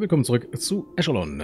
Willkommen zurück zu Echelon.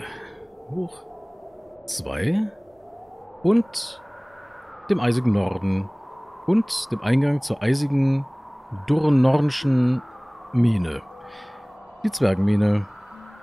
Hoch 2 und dem eisigen Norden und dem Eingang zur eisigen Durnornschen Mine. Die Zwergenmine.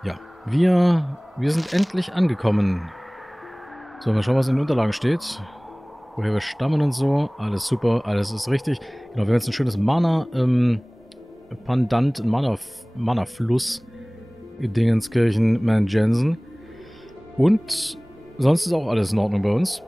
Ja, wir, wir sind endlich angekommen. So, mal schauen, was in den Unterlagen steht. Woher wir stammen und so. Alles super, alles ist richtig. Genau, wir haben jetzt ein schönes Mana, ähm, Pandant, Mana-Fluss. Mana Dingenskirchen, Man Jensen. Und sonst ist auch alles in Ordnung bei uns.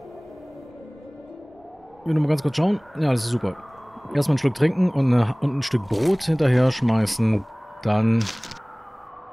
Ich will nur mal ganz kurz schauen. Ja, das ist super. Erstmal einen Schluck trinken und, eine, und ein Stück Brot hinterher schmeißen. Dann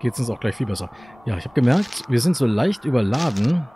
geht es uns auch gleich viel besser. Ja, ich habe gemerkt, wir sind so leicht überladen.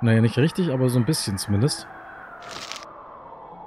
Naja, nicht richtig, aber so ein bisschen zumindest.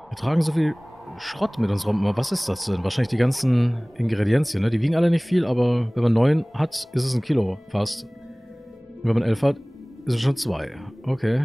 Wir tragen so viel Schrott mit uns rum. Was ist das denn? Wahrscheinlich die ganzen Ingredienzien, ne? Die wiegen alle nicht viel, aber wenn man neun hat, ist es ein Kilo fast. Und wenn man elf hat, ist es schon zwei. Okay.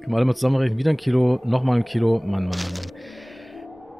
Können wir alle mal zusammenrechnen. Wieder ein Kilo, nochmal ein Kilo. Mann, Mann, Mann, Mann.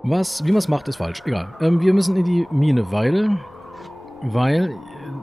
Was, wie man es macht, ist falsch. Egal. Ähm, wir müssen in die Mine, weil... Weil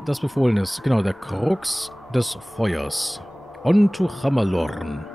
das befohlen ist. Genau, der Krux des Feuers. Onto Chamalorn.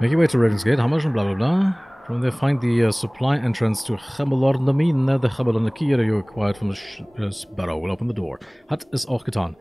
Make your way to Raven's Gate. Haben wir schon, bla bla bla. From there find the uh, supply entrance to Chamalornamin. The Chamalornakira you acquired from the uh, Sparrow will open the door. Hat es auch getan.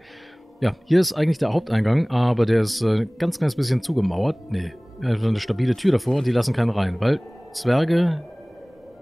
Ja, hier ist eigentlich der Haupteingang, aber der ist äh, ganz, ganz bisschen zugemauert. Nee, eine stabile Tür davor und die lassen keinen rein, weil Zwerge,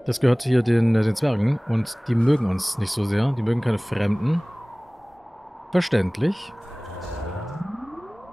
das gehört hier den, äh, den Zwergen und die mögen uns nicht so sehr. Die mögen keine Fremden. Verständlich.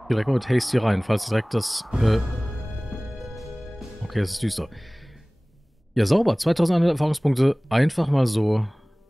Direkt mal mit Haste hier rein, falls direkt das... Äh okay, es ist düster. Ja, sauber. 2100 Erfahrungspunkte. Einfach mal so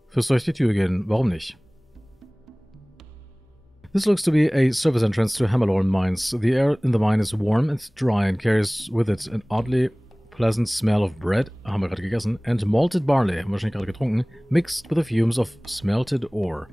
fürs durch die Tür gehen. Warum nicht? This looks to be a surface entrance to Hammerlorn mines. The air in the mine is warm and dry and carries with it an oddly pleasant smell of bread, haben wir gerade gegessen, and malted barley, haben wir wahrscheinlich gerade getrunken, mixed with the fumes of smelted ore.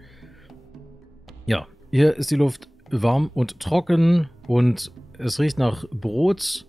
Ja, hier ist die Luft warm und trocken und es riecht nach Brot,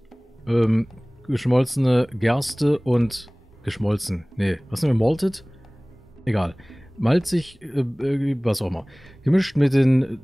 ähm, geschmolzene Gerste und geschmolzen. Nee, was nehmen wir? Malted? Egal. Malzig, äh, was auch immer. Gemischt mit den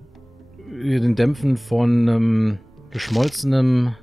den Dämpfen von ähm, geschmolzenem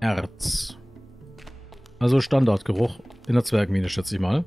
Erz. Also Standardgeruch in der Zwergmine, schätze ich mal.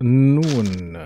Nun, müssen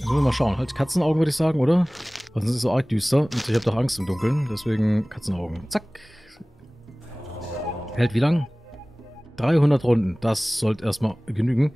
wir mal schauen. Halt Katzenaugen, würde ich sagen, oder? Sonst ist so arg düster und ich habe doch Angst im Dunkeln, deswegen Katzenaugen. Zack. Hält wie lang? 300 Runden. Das sollte erstmal genügen.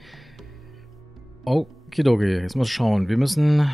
Okidoki, jetzt mal schauen. Wir müssen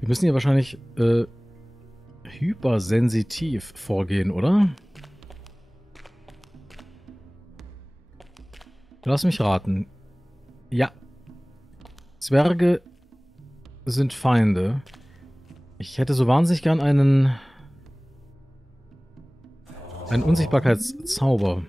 wir müssen hier wahrscheinlich äh, hypersensitiv vorgehen, oder? Lass mich raten. Ja. Zwerge sind Feinde. Ich hätte so wahnsinnig gern einen... Einen Unsichtbarkeitszauber.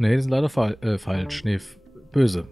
Nee, die sind leider fa äh, falsch. Nee, böse.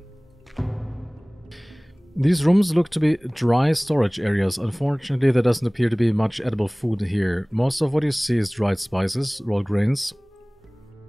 These rooms look to be dry storage areas. Unfortunately, there doesn't appear to be much edible food here. Most of what you see is dried spices, raw grains,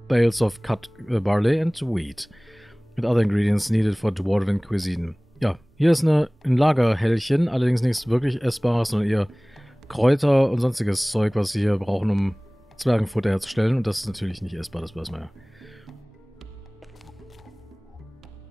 bales of cut uh, barley and wheat, and other ingredients needed for dwarven cuisine. Ja, hier ist eine, ein Lagerhellchen, allerdings nichts wirklich Essbares, sondern eher Kräuter und sonstiges Zeug, was sie hier brauchen, um Zwergenfutter herzustellen. Und das ist natürlich nicht essbar, das weiß man ja.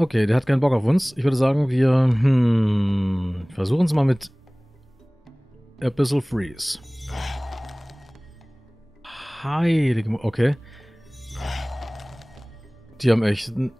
Okay, der hat keinen Bock auf uns. Ich würde sagen, wir hm, versuchen es mal mit Abyssal Freeze. Heilige... Okay. Die haben echt ein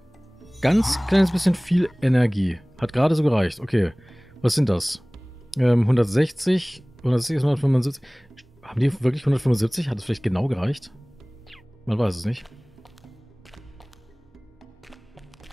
ganz kleines bisschen viel Energie. Hat gerade so gereicht. Okay. Was sind das? Ähm, 160, 160 ist 175. Haben die wirklich 175? Hat es vielleicht genau gereicht? Man weiß es nicht.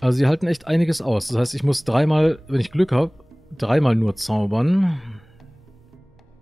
Also sie halten echt einiges aus. Das heißt, ich muss dreimal, wenn ich Glück habe, dreimal nur zaubern.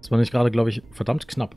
Das war nicht gerade, glaube ich, verdammt knapp.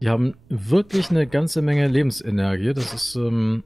Die haben wirklich eine ganze Menge Lebensenergie. Das ist, ähm,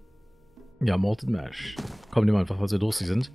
ja, Morted Mash. Kommen die mal einfach, weil sie durstig sind.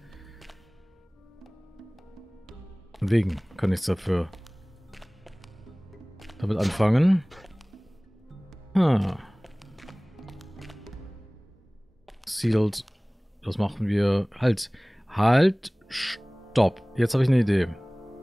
Und wegen kann nichts dafür damit anfangen. Ah. Sealed das machen wir halt. Halt, stopp. Jetzt habe ich eine Idee.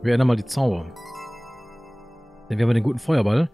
Wir ändern mal die Zauber. Denn wir haben den guten Feuerball.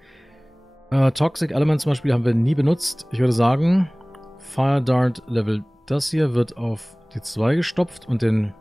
Äh, Toxic Element zum Beispiel haben wir nie benutzt. Ich würde sagen, Fire Dart Level das hier wird auf die 2 gestopft und den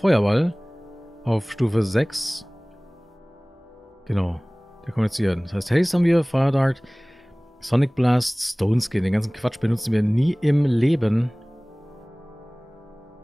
Feuerball auf Stufe 6. Genau, der kommt jetzt hier. Das heißt, Haste haben wir, Fire Dart, Sonic Blast, Stone Skin. Den ganzen Quatsch benutzen wir nie im Leben.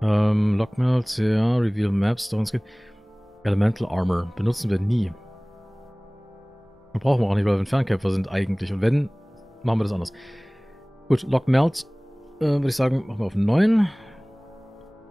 Ähm, Lockmelt, ja, Reveal Map, Stone Skin. Elemental Armor benutzen wir nie. Und brauchen wir auch nicht, weil wir ein Fernkämpfer sind eigentlich. Und wenn, machen wir das anders. Gut, Lock Melt äh, würde ich sagen, machen wir auf 9.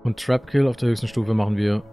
Und Trap Kill auf der höchsten Stufe machen wir.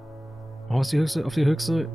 Oh, ist die höchste, auf die höchste?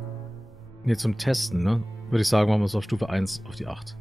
Ne, zum Testen, ne? Würde ich sagen, machen wir es auf Stufe 1 auf die 8.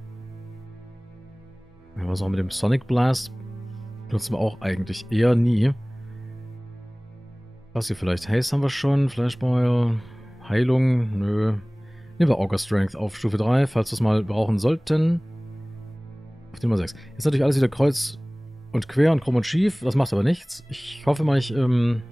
Ja, was auch mit dem Sonic Blast benutzen wir auch eigentlich eher nie. Was hier vielleicht? Haze haben wir schon, Flashboil, Heilung, nö. Nehmen wir Auger Strength auf Stufe 3, falls wir es mal brauchen sollten. Auf Nummer 6. Jetzt natürlich alles wieder kreuz und quer und krumm und schief. Das macht aber nichts. Ich hoffe mal, ich... Ähm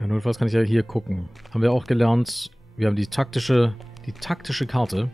ja, notfalls kann ich ja hier gucken. Haben wir auch gelernt. Wir haben die taktische, die taktische Karte.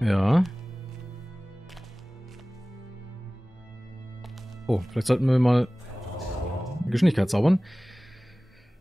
Ja. Oh, vielleicht sollten wir mal Geschwindigkeit zaubern.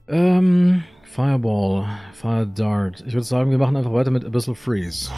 Ähm, Fireball, Fire Dart. Ich würde sagen, wir machen einfach weiter mit Abyssal Freeze.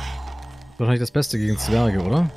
Wahrscheinlich das Beste gegen Zwerge, oder?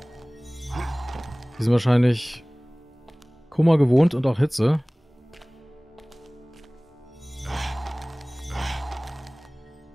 Die sind wahrscheinlich Kummer gewohnt und auch Hitze.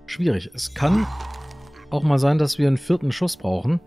Schwierig. Es kann auch mal sein, dass wir einen vierten Schuss brauchen.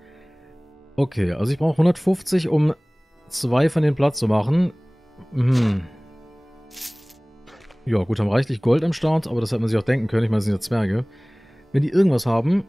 Okay, also ich brauche 150, um zwei von den Platz zu machen. Hm. Ja, gut, haben reichlich Gold am Start, aber das hätte man sich auch denken können. Ich meine, es sind ja Zwerge. Wenn die irgendwas haben,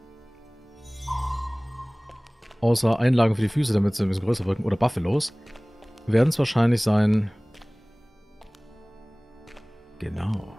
außer Einlagen für die Füße, damit sie ein bisschen größer wirken, oder Buffalos, werden es wahrscheinlich sein... Genau.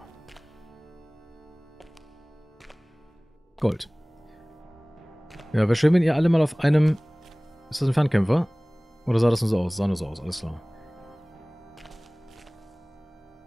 Gold. Ja, wäre schön, wenn ihr alle mal auf einem... Ist das ein Fernkämpfer? Oder sah das nur so aus? Sah nur so aus, alles klar.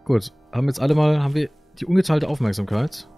Gut, haben jetzt alle mal, haben wir die ungeteilte Aufmerksamkeit.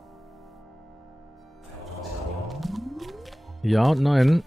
Ja und nein.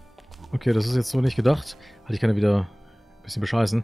Okay, das ist jetzt so nicht gedacht. Hatte ich ja wieder ein bisschen bescheißen.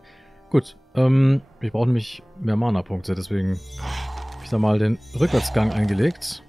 Gut, ähm, ich brauche nämlich mehr Mana-Punkte, deswegen habe ich da mal den Rückwärtsgang eingelegt.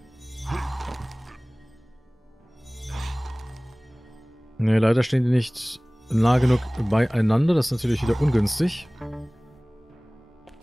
Ne, leider stehen die nicht nah genug beieinander. Das ist natürlich wieder ungünstig.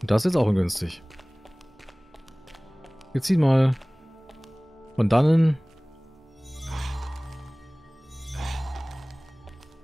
Und das ist jetzt auch ungünstig. Wir ziehen mal von dannen.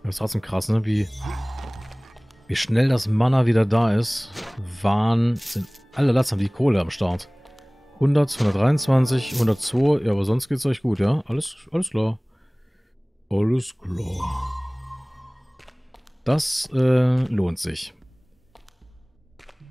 Das ist trotzdem krass, ne? Wie, wie schnell das Mana wieder da ist. Wahnsinn. Alle Latz haben die Kohle am Start. 100, 123, 102. Ja, aber sonst geht's euch gut, ja? Alles, alles klar. Alles klar. Das äh, lohnt sich.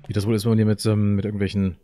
Wie das wohl ist, wenn man hier mit, ähm, mit irgendwelchen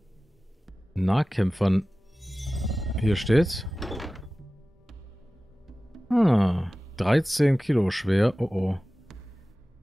Nahkämpfern hier steht. Ah, 13 Kilo schwer. Oh oh.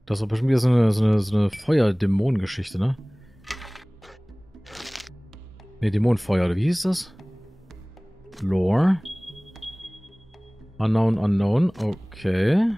Das aber bestimmt wieder so eine, so eine, so eine Feuer-Dämonen-Geschichte, ne? Ne, Dämonenfeuer, oder wie hieß das? Lore. Unknown, unknown, okay.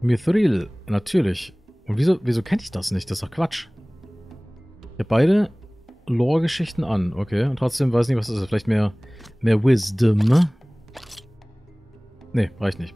Mithril, natürlich. Und wieso, wieso kenne ich das nicht? Das ist doch Quatsch. Ich habe beide Lore-Geschichten an, okay. Und trotzdem weiß ich nicht, was das ist. Vielleicht mehr, mehr Wisdom. Ne, reicht nicht.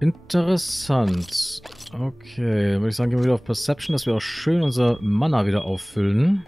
Interessant. Okay, dann würde ich sagen, gehen wir wieder auf Perception, dass wir auch schön unser Mana wieder auffüllen.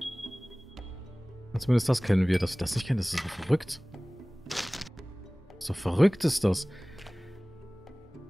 zumindest das kennen wir. Dass wir das nicht kennen, das ist so verrückt. So verrückt ist das.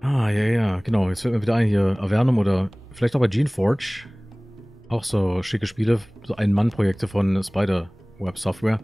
Ah, ja, ja, genau. Jetzt fällt mir wieder ein hier. Avernum oder vielleicht auch bei Geneforge. Auch so schicke Spiele, so Ein-Mann-Projekte von Spider Web Software.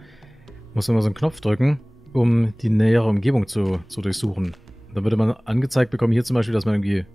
Muss immer so einen Knopf drücken, um die nähere Umgebung zu, zu durchsuchen. Dann würde man angezeigt bekommen, hier zum Beispiel, dass man irgendwie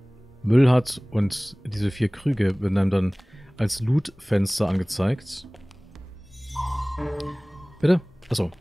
Müll hat und diese vier Krüge werden einem dann als Loot-Fenster angezeigt. Bitte? Achso.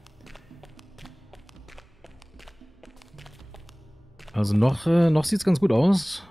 Also noch, äh, noch sieht es ganz gut aus.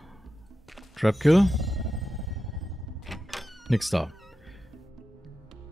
Trapkill. Nix da.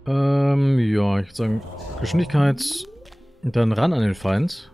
Ähm, ja, ich würde sagen, Geschwindigkeit und dann ran an den Feind.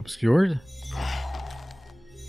Obscured.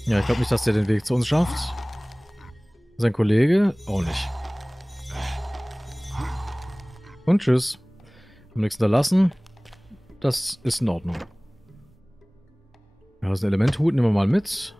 Ja, ich glaube nicht, dass der den Weg zu uns schafft. Sein Kollege auch nicht. Und tschüss. Haben nichts hinterlassen. Das ist in Ordnung. Ja, das ist ein Elementhut, nehmen wir mal mit.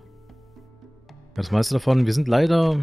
Das meiste davon. Wir sind leider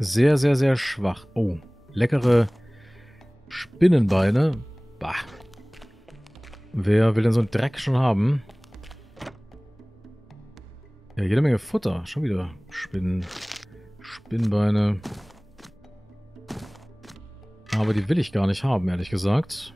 sehr, sehr, sehr schwach. Oh, leckere Spinnenbeine. Bah. Wer will denn so einen Dreck schon haben? Ja, jede Menge Futter. Schon wieder Spinnen. Spinnbeine. Aber die will ich gar nicht haben, ehrlich gesagt.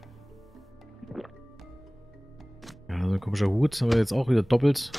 Ja, so ein komischer Hut haben wir jetzt auch wieder doppelt.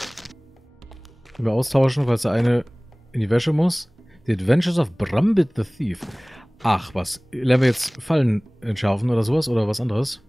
Können wir austauschen, falls der eine in die Wäsche muss. The Adventures of Brambit the Thief. Ach, was? Lernen wir jetzt Fallen entschärfen oder sowas? Oder was anderes?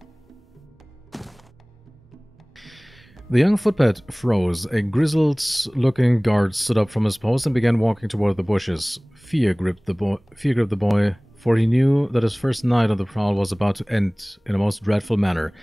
The young footpad froze. A grizzled-looking guard stood up from his post and began walking toward the bushes. Fear gripped the boy, fear gripped the boy, for he knew that his first night on the prowl was about to end in a most dreadful manner.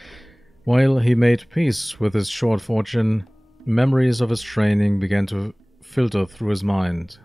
While he made peace with his short fortune, memories of his training began to filter through his mind.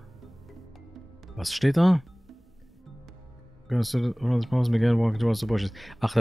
Was steht da? Ach, das ist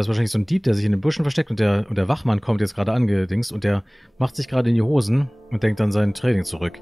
wahrscheinlich so ein Dieb, der sich in den Buschen versteckt und der, und der Wachmann kommt jetzt gerade angedingst und der macht sich gerade in die Hosen und denkt an sein Training zurück.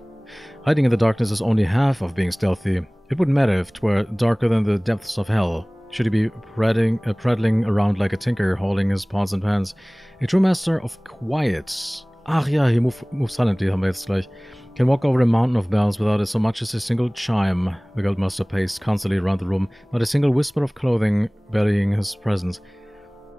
Hiding in the darkness is only half of being stealthy. It wouldn't matter if it were darker than the depths of hell. Should he be prattling, uh, prattling around like a tinker, holding his pots and pans? A true master of quiet. Ach ja, hier Move, move Silently haben wir jetzt gleich. Can walk over a mountain of bells without so much as a single chime. The Guildmaster paced constantly around the room, not a single whisper of clothing burying his presence.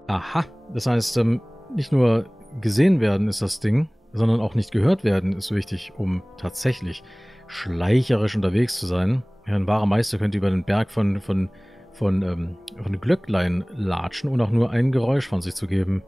Aha, das heißt, ähm, nicht nur gesehen werden ist das Ding, sondern auch nicht gehört werden ist wichtig, um tatsächlich schleicherisch unterwegs zu sein. Ein wahrer Meister könnte über den Berg von, von, von, ähm, von Glöcklein latschen und auch nur ein Geräusch von sich zu geben.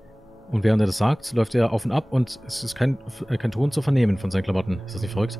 Und während er das sagt, läuft er auf und ab und es ist kein, äh, kein Ton zu vernehmen von seinen Klamotten. Ist das nicht verrückt?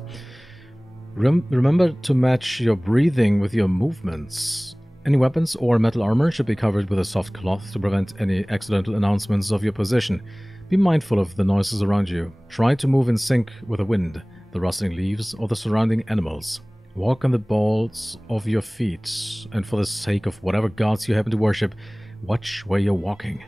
Rem remember to match your breathing with your movements. Any weapons or metal armor should be covered with a soft cloth to prevent any accidental announcements of your position. Be mindful of the noises around you. Try to move in sync with the wind, the rustling leaves, or the surrounding animals. Walk on the balls of your feet, and for the sake of whatever gods you happen to worship, watch where you're walking.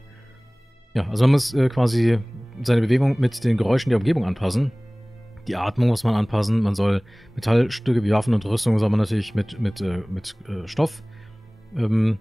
Ja, also man muss äh, quasi seine Bewegung mit den Geräuschen der Umgebung anpassen. Die Atmung muss man anpassen. Man soll Metallstücke wie Waffen und Rüstung soll man natürlich mit, mit, äh, mit äh, Stoff ähm,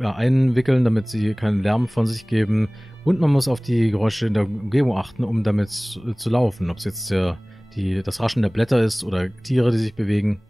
ja, einwickeln, damit sie keinen Lärm von sich geben. Und man muss auf die Geräusche in der Umgebung achten, um damit zu, zu laufen. Ob es jetzt der, die, das Raschen der Blätter ist oder Tiere, die sich bewegen.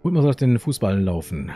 Und man soll auf den Fußballen laufen.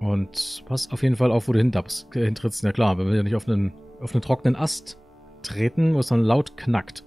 Und pass auf jeden Fall auf, wo du hintrittst. Äh, ja klar, wenn wir ja nicht auf einen, auf einen trockenen Ast treten, wo es dann laut knackt.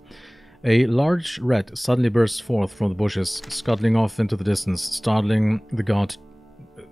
A large rat suddenly burst forth from the bushes, scuttling off into the distance, startling the guard.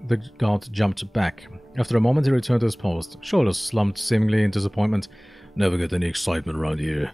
The guard jumped back. After a moment, he returned to his post, shoulders slumped seemingly in disappointment. Never get any excitement around here.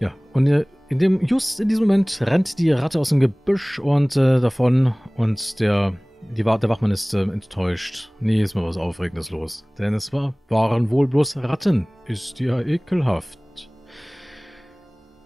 Ja, und in dem, just in diesem Moment rennt die Ratte aus dem Gebüsch und äh, davon und der die, der Wachmann ist äh, enttäuscht. Nie ist mal was Aufregendes los. Denn es war, waren wohl bloß Ratten. Ist ja ekelhaft.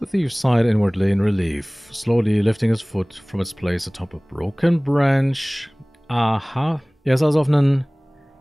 The thief sighed inwardly in relief, slowly lifting his foot from its place atop a broken branch. Aha. Er ist also auf einen,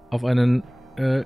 auf einen, äh,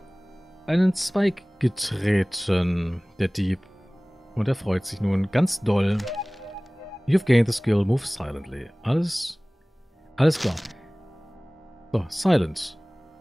einen Zweig getreten, der Dieb. Und er freut sich nun ganz doll. You've gained the skill, move silently. Alles, alles klar. So, Silence.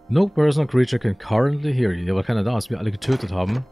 No person or creature can currently hear you. Ja, weil keiner da ist. Wir alle getötet haben.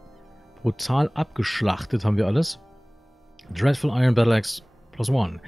Brutal abgeschlachtet haben wir alles. Dreadful Iron Battle Axe plus one.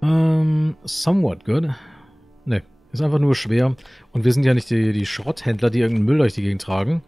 Um, somewhat good. Ne, ist einfach nur schwer. Und wir sind ja nicht die, die Schrotthändler, die irgendeinen Müll durch die Gegend tragen.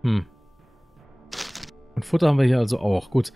Hm. Und Futter haben wir hier also auch. Gut.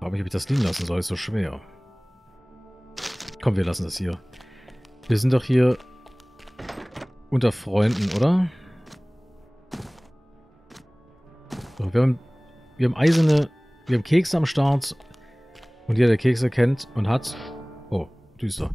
Aber mich, ob ich das liegen lassen soll, ist so schwer. Komm, wir lassen das hier. Wir sind doch hier unter Freunden, oder? So, wir, haben, wir haben eiserne... Wir haben Kekse am Start. Und jeder, der Kekse kennt und hat... Oh, düster.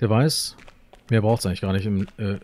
Der weiß, mehr braucht es eigentlich gar nicht im, äh,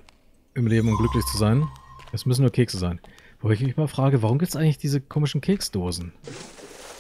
im Leben, um glücklich zu sein. Es müssen nur Kekse sein. Wo ich mich mal frage, warum gibt es eigentlich diese komischen Keksdosen?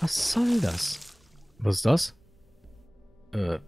Was soll das? Was ist das? Äh.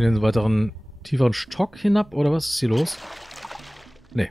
In den weiteren tieferen Stock hinab oder was ist hier los? Nee.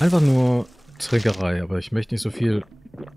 Einfach nur Trinkerei, aber ich möchte nicht so viel,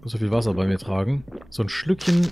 so viel Wasser bei mir tragen. So ein Schlückchen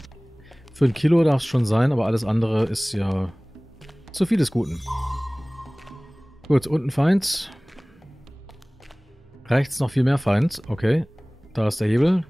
für ein Kilo darf es schon sein, aber alles andere ist ja zu viel des Guten. Gut, unten Feind. Rechts noch viel mehr Feind. Okay, da ist der Hebel.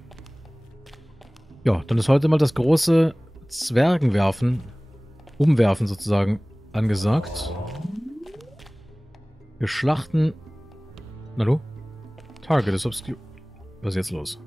Ja, dann ist heute mal das große Zwergenwerfen, umwerfen sozusagen, angesagt. Wir schlachten... Na du? Target ist obscure. Was ist jetzt los?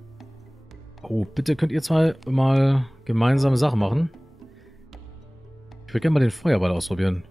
Oh, bitte könnt ihr zwei mal gemeinsame Sachen machen. Ich würde gerne mal den Feuerball ausprobieren.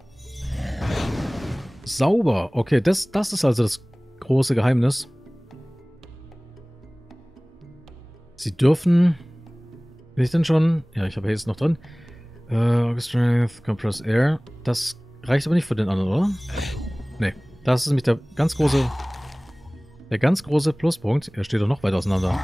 Sauber. Okay, das, das ist also das große Geheimnis. Sie dürfen... Bin ich denn schon? Ja, ich habe jetzt noch drin. Uh, Strength, Compress Air. Das reicht aber nicht für den anderen, oder? Nee. Das ist nämlich der ganz große der ganz große Pluspunkt, er steht doch noch weiter auseinander.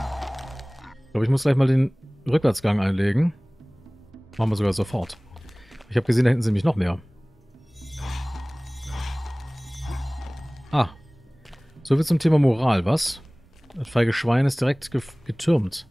Ich glaube, ich muss gleich mal den Rückwärtsgang einlegen. Machen wir sogar sofort. Ich habe gesehen, da hinten sind nämlich noch mehr. Ah. So viel zum Thema Moral, was? Das feige Schwein ist direkt ge getürmt.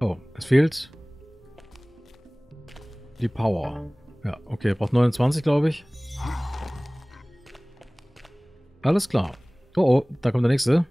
Oh, es fehlt die Power. Ja, okay, braucht 29, glaube ich. Alles klar. Oh, oh, da kommt der nächste.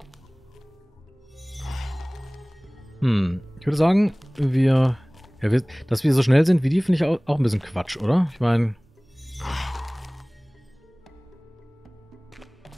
Hm, ich würde sagen, wir... Ja, wir dass wir so schnell sind wie die, finde ich auch, auch ein bisschen Quatsch, oder? Ich meine...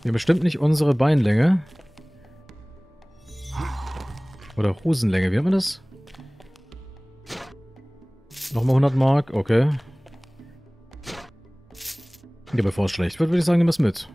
Wir haben bestimmt nicht unsere Beinlänge. Oder Hosenlänge, wie haben wir das? Nochmal 100 Mark, okay. Ja, bevor es schlecht wird, würde ich sagen, nehmen wir es mit.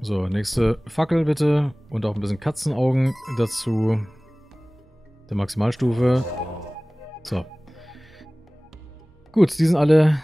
So, nächste Fackel bitte. Und auch ein bisschen Katzenaugen dazu. Der Maximalstufe. So. Gut, die sind alle,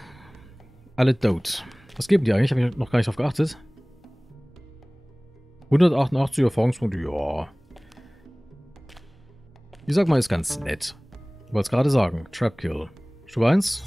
alle tot. Was geben die eigentlich? Habe ich noch gar nicht drauf geachtet. 188 Erfahrungspunkte, ja. Ich sag mal, ist ganz nett. Ich wollte es gerade sagen. Trapkill. Stufe 1.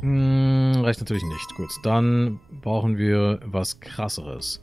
Hm, reicht natürlich nicht. Gut, dann brauchen wir was krasseres.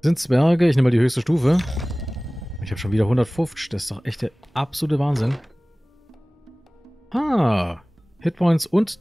Sind Zwerge, ich nehme mal die höchste Stufe. Ich habe schon wieder 150, das ist doch echt der absolute Wahnsinn. Ah, Hitpoints und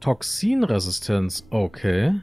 Toxinresistenz, okay.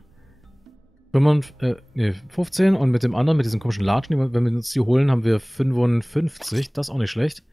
5, äh, 15 und mit dem anderen, mit diesem komischen Latschen, wenn wir uns die holen, haben wir 55, das ist auch nicht schlecht.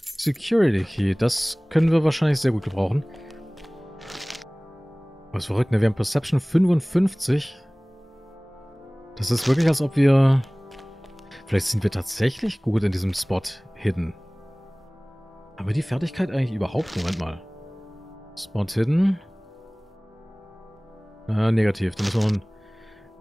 Security Key, das können wir wahrscheinlich sehr gut gebrauchen. Was verrückt, ne? Wir haben Perception 55. Das ist wirklich, als ob wir... Vielleicht sind wir tatsächlich gut in diesem Spot hidden. Aber die Fertigkeit eigentlich überhaupt? Moment mal. Spot hidden. Äh, negativ. Da müssen wir noch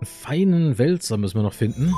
feinen Wälzer müssen wir noch finden.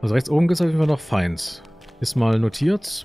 Also rechts oben gibt es auf jeden Fall noch Feind. Ist mal notiert.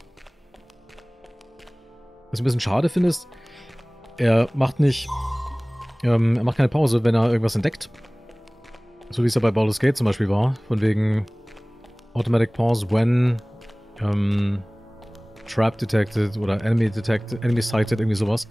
Was ich ein bisschen schade finde, ist, er macht nicht... Ähm, er macht keine Pause, wenn er irgendwas entdeckt. So wie es ja bei Baldur's Gate zum Beispiel war. Von wegen Automatic Pause when ähm, Trap detected oder Enemy detected, Enemy sighted, irgendwie sowas.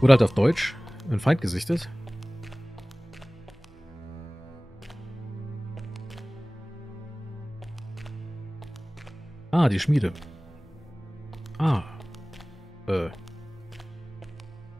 Oder halt auf Deutsch, ein Feind gesichtet. Ah, die Schmiede. Ah. Äh.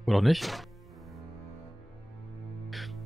Oder auch nicht?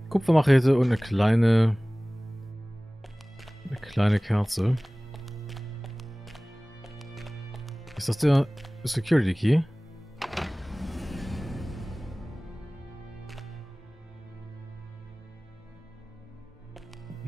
Kupfermachete und eine kleine... Eine kleine Kerze. Ist das der Security Key?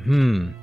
Hm.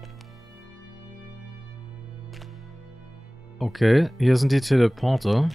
Okay, hier sind die Teleporter.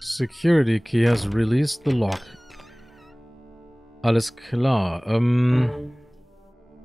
Security key has released the lock. Alles klar. Ähm.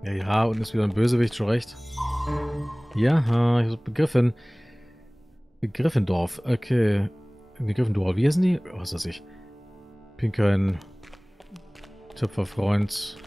Ja, ja, und ist wieder ein Bösewicht, schon recht. Ja, ich hab's begriffen. Griffendorf, okay. Die Gryffindor, wie heißen die? Was weiß ich. Bin kein Töpferfreund.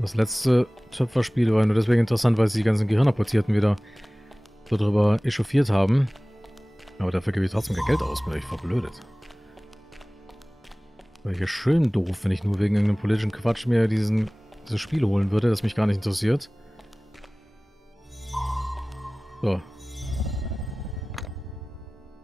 Das letzte Töpferspiel war nur deswegen interessant, weil sie die ganzen Gehirnapportierten wieder so drüber echauffiert haben. Aber dafür gebe ich trotzdem kein Geld aus, bin ich verblödet. Wäre hier schön doof, wenn ich nur wegen irgendeinem politischen Quatsch mir diesen, dieses Spiel holen würde, das mich gar nicht interessiert. So.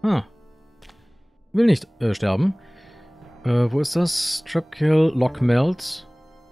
Ah. Will nicht äh, sterben. Äh, wo ist das? Trapkill, Lock Melt.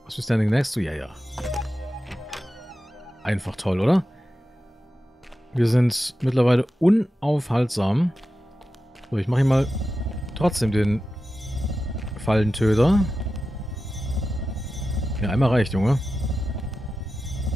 Was ist standing next to? Ja, ja. Einfach toll, oder? Wir sind mittlerweile unaufhaltsam. So, ich mache hier mal trotzdem den Fallentöter. Ja, einmal reicht, Junge.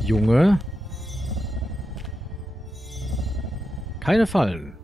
Junge. Keine Fallen.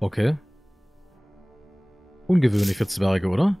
Okay. Ungewöhnlich für Zwerge, oder?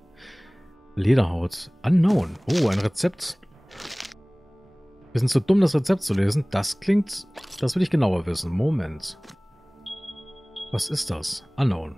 Lederhaut. Unknown. Oh, ein Rezept. Wir sind zu dumm, das Rezept zu lesen. Das klingt... Das will ich genauer wissen. Moment. Was ist das? Unknown.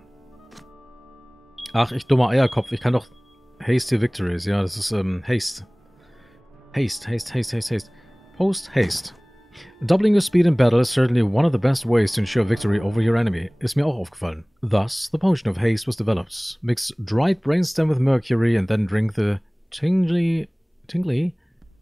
Ach, ich dummer Eierkopf. Ich kann doch... Hasty Victories. Ja, das ist ähm, Haste. Haste, Haste, Haste, Haste, Haste. Post Haste. Doubling your speed in battle is certainly one of the best ways to ensure victory over your enemy, ist mir auch aufgefallen. Thus, the potion of haste was developed. Mix dried brainstem with mercury and then drink the tingly, tingly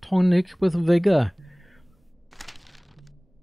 tonic with vigor.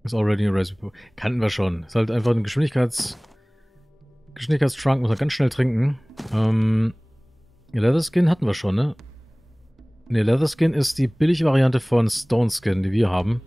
Ist already a recipe. Kannten wir schon. Ist halt einfach ein Geschwindigkeits... Geschwindigkeitstrunk, muss man ganz schnell trinken. Ähm... Leather Skin hatten wir schon, ne? Ne, Leather Skin ist die billige Variante von Stone Skin, die wir haben.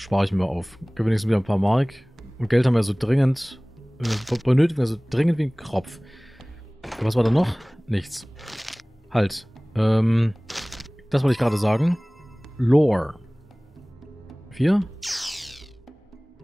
Spare ich mir auf. Gib wenigstens wieder ein paar Mark. Und Geld haben wir so dringend. Äh, benötigen wir so dringend wie ein Kropf. Was war da noch? Nichts. Halt. Ähm, das wollte ich gerade sagen. Lore. Vier?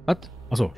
Was? Achso.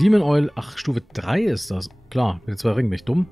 Demon Oil. Ach, Stufe 3 ist das. Klar, mit den zwei Ringen bin ich dumm.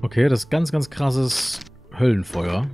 Okay, das ist ganz, ganz krasses Höllenfeuer.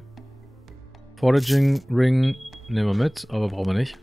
Foraging Ring Nehmen wir mit, aber brauchen wir nicht.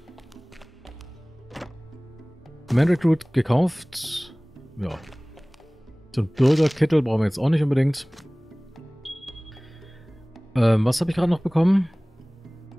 Mandrake Root gekauft. Ja. So ein Bürgerkittel brauchen wir jetzt auch nicht unbedingt. Ähm, was habe ich gerade noch bekommen?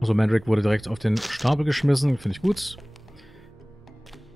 Also Mandrake wurde direkt auf den Stapel geschmissen. Finde ich gut.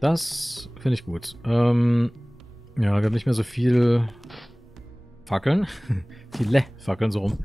Das finde ich gut. Ähm, ja, wir haben nicht mehr so viel Fackeln. Viele Fackeln, so rum.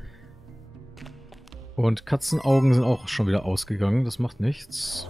Und Katzenaugen sind auch schon wieder ausgegangen. Das macht nichts.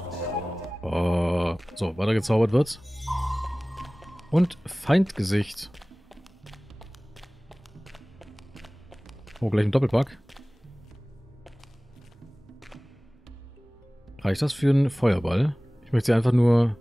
Uh, so, weiter gezaubert wird. Und Feindgesicht. Oh, gleich ein Doppelpack. Reicht das für einen Feuerball? Ich möchte sie einfach nur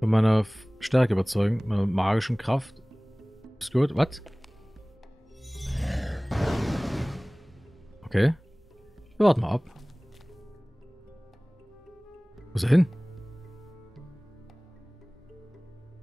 von meiner Stärke überzeugen, meiner magischen Kraft. Ist gut. Was? Okay. Wir warten mal ab. Wo ist er hin?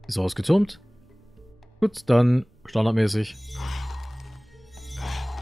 Ist er ausgetürmt? Gut, dann standardmäßig.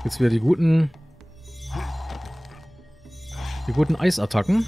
Jetzt wieder die guten... Die guten Eisattacken.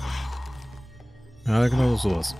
Ja, genau sowas.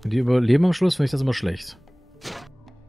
Wenn die überleben am Schluss, finde ich das immer schlecht.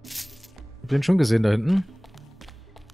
Ich hab den schon gesehen da hinten.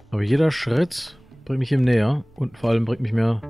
Aber jeder Schritt Bringt mich ihm näher. Und vor allem bringt mich mehr...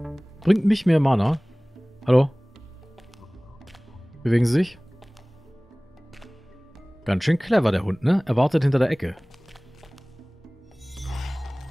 Bringt mich mehr Mana. Hallo? Bewegen Sie sich? Ganz schön clever, der Hund, ne? Er wartet hinter der Ecke.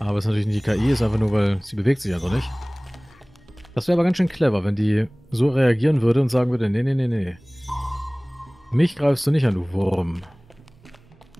Aber es ist natürlich nicht die KI, ist einfach nur, weil sie bewegt sich einfach nicht. Das wäre aber ganz schön clever, wenn die so reagieren würde und sagen würde, nee, nee, nee, nee. Mich greifst du nicht an, du Wurm.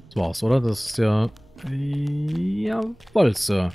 Das war's, oder? Das ist ja... Jawohl, Sir.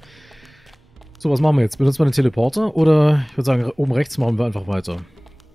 So, was machen wir jetzt? Benutzen wir den Teleporter? Oder, ich würde sagen, oben rechts machen wir einfach weiter.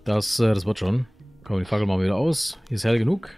Das, äh, das wird schon. Komm, die Fackel machen wir wieder aus. Hier ist hell genug.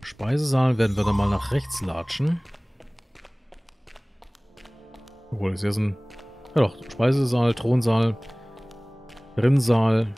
Speisesaal werden wir dann mal nach rechts latschen. Obwohl, ist so ein... Ja doch, Speisesaal, Thronsaal, Rinnssaal,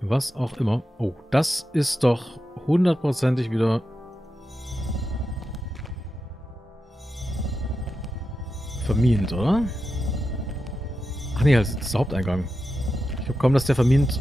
was auch immer. Oh, das ist doch hundertprozentig wieder... Vermint, oder? Ach nee, das ist der Haupteingang. Ich glaube kaum, dass der vermint,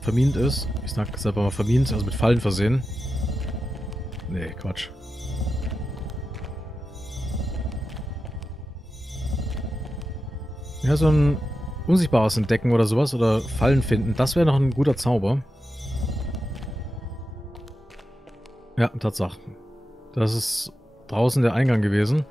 vermint ist. Ich sag es einfach mal vermint, also mit Fallen versehen. Nee, Quatsch. Ja, so ein Unsichtbares entdecken oder sowas oder Fallen finden, das wäre noch ein guter Zauber. Ja, Tatsache. Das ist draußen der Eingang gewesen,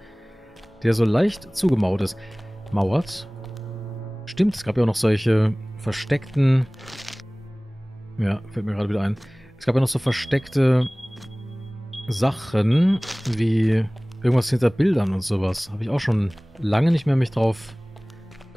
der so leicht zugemauert ist. Mauert? Stimmt, es gab ja auch noch solche versteckten... Ja, fällt mir gerade wieder ein. Es gab ja noch so versteckte Sachen wie irgendwas hinter Bildern und sowas. Habe ich auch schon lange nicht mehr mich drauf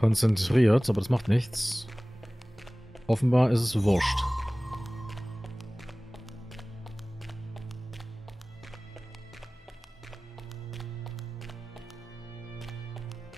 konzentriert, aber das macht nichts. Offenbar ist es wurscht.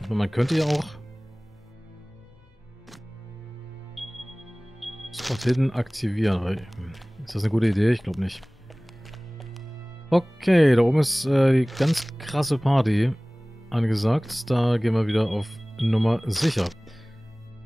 Aber man könnte ja auch Spot Hidden aktivieren. Ist das eine gute Idee? Ich glaube nicht. Okay, da oben ist äh, die ganz krasse Party angesagt. Da gehen wir wieder auf Nummer sicher.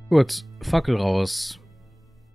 Gut, Fackel raus.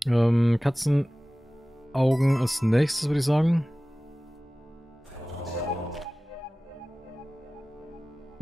Ähm, Katzenaugen als nächstes, würde ich sagen.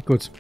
Gut.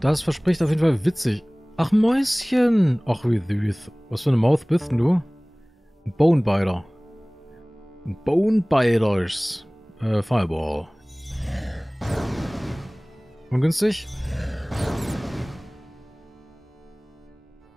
Das verspricht auf jeden Fall witzig. Ach, Mäuschen! Ach, wie süß. Was für eine Mouth bist denn du? Ein Bonebiter. Bonebiters. Äh, Fireball. Ungünstig?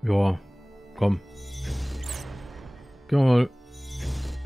Ja, komm. Gehen wir mal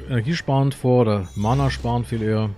energiesparend vor oder Mana sparen viel eher.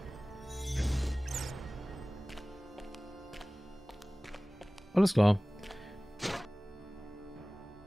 Alles klar.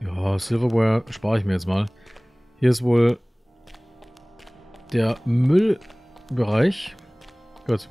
Ja, Silverware spare ich mir jetzt mal. Hier ist wohl der Müllbereich. Gut.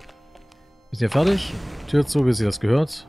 Wir sind ja fertig. Tür zu, wie sie das gehört.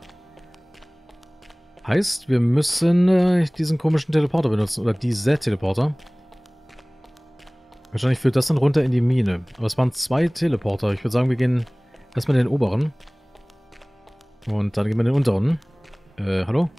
Heißt, wir müssen äh, diesen komischen Teleporter benutzen. Oder diese Teleporter. Wahrscheinlich führt das dann runter in die Mine. Aber es waren zwei Teleporter. Ich würde sagen, wir gehen erstmal in den oberen. Und dann gehen wir in den unteren. Äh, hallo?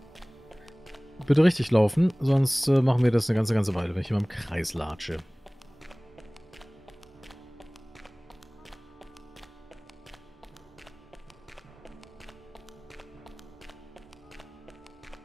Bitte richtig laufen, sonst äh, machen wir das eine ganze, ganze Weile, wenn ich immer im Kreis latsche.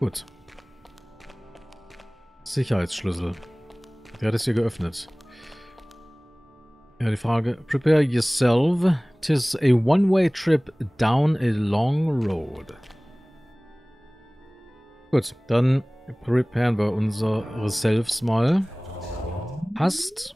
Gut. Sicherheitsschlüssel. Wer hat es hier geöffnet? Ja, die Frage. Prepare yourself. Tis a one-way trip down a long road. Gut, dann preparen wir unsere Selves mal. Hast.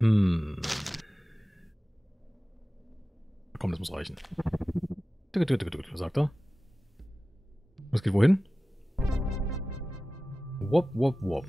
Hm. Komm, das muss reichen. Sagt er. Was geht wohin? Wop, wop, wop.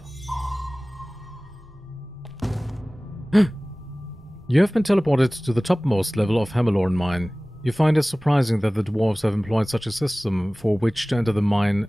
You have been teleported to the topmost level of Hammerlorn Mine. You find it surprising that the dwarves have employed such a system for which to enter the mine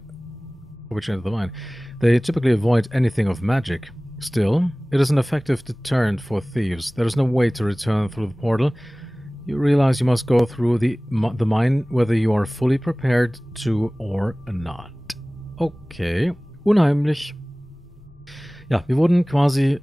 for which to enter the mine. They typically avoid anything of magic. Still, it is an effective deterrent for thieves. There is no way to return through the portal. You realize you must go through the, the mine whether you are fully prepared to or not. Okay, unheimlich. Ja, wir wurden quasi,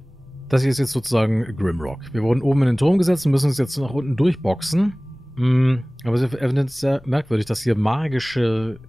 das hier ist jetzt sozusagen Grimrock. Wir wurden oben in den Turm gesetzt und müssen uns jetzt nach unten durchboxen. Mm, aber es ist sehr merkwürdig, dass hier magische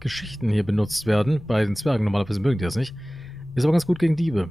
Geschichten hier benutzt werden. Bei den Zwergen normalerweise mögen die das nicht. Ist aber ganz gut gegen Diebe.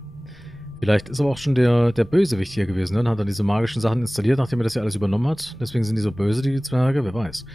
Vielleicht ist aber auch schon der, der Bösewicht hier gewesen, ne? Und hat dann diese magischen Sachen installiert, nachdem er das hier alles übernommen hat. Deswegen sind die so böse, die Zwerge, wer weiß.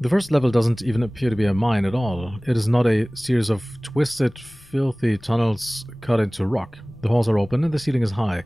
The first level doesn't even appear to be a mine at all. It is not a series of twisted, filthy tunnels cut into rock. The halls are open and the ceiling is high.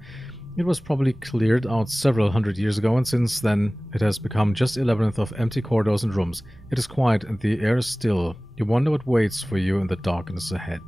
It was probably cleared out several hundred years ago, and since then it has become just a labyrinth of empty corridors and rooms. It is quiet and the air is still. You wonder what waits for you in the darkness ahead.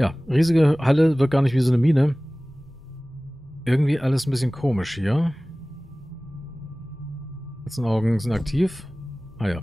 Ja, riesige Halle wirkt gar nicht wie so eine Mine. Irgendwie alles ein bisschen komisch hier. Augen sind aktiv. Ah ja.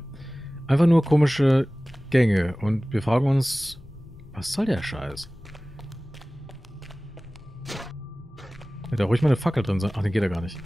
Einfach nur komische Gänge. Und wir fragen uns, was soll der Scheiß? Hätte da ruhig mal eine Fackel drin sein. Ach, den geht ja gar nicht.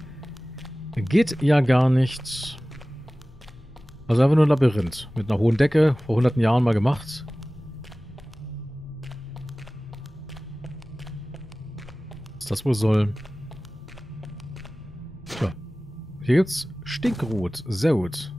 Geht ja gar nicht. Also einfach nur ein Labyrinth. Mit einer hohen Decke. Vor hunderten Jahren mal gemacht. Das wohl soll. Tja. Hier gibt's Stinkrot. Sehr gut.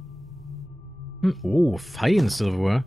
Hm, oh, fein Silver.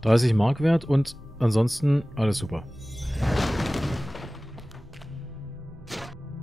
30 Mark wert und ansonsten alles super.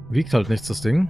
Wiegt halt nichts, das Ding.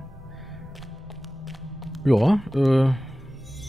Ja, äh,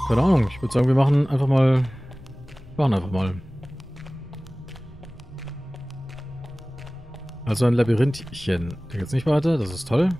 keine Ahnung. Ich würde sagen, wir machen einfach mal, machen einfach mal. Also ein Labyrinthchen. Da geht's nicht weiter, das ist toll.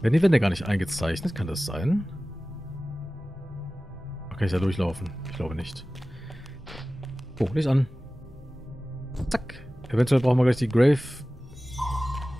Werden die Wände gar nicht eingezeichnet? Kann das sein? Kann ich da durchlaufen? Ich glaube nicht. Oh, Licht an. Zack. Eventuell brauchen wir gleich die Grave...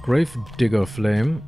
Grave Digger Flame.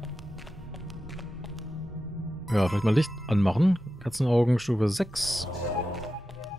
Ja, vielleicht mal Licht anmachen. Katzenaugen Stufe 6.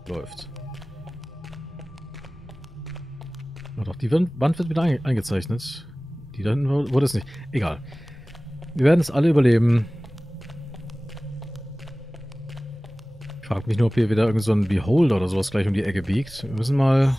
Läuft. Doch, die Wand wird wieder eingezeichnet. Die da hinten wurde es nicht. Egal. Wir werden es alle überleben. Ich frage mich nur, ob hier wieder irgend so ein Beholder oder sowas gleich um die Ecke biegt. Wir müssen mal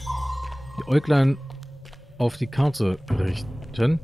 die Äuglein auf die Karte richten.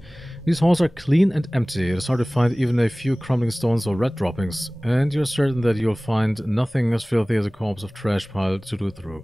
These halls are clean and empty. It is hard to find even a few crumbling stones or red droppings, and you're certain that you'll find nothing as filthy as a corpse of trash pile to do through.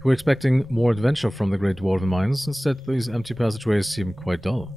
You were expecting more adventure from the Great Dwarven Mines, instead these empty passageways seem quite dull.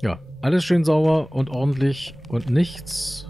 Ja, alles schön sauber und ordentlich und nichts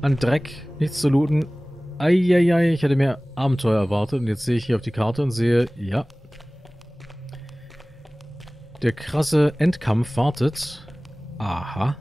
an Dreck, nichts zu looten. Eieiei, ich hätte mehr Abenteuer erwartet und jetzt sehe ich hier auf die Karte und sehe, ja, der krasse Endkampf wartet. Aha.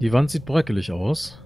Die Wand sieht bröckelig aus.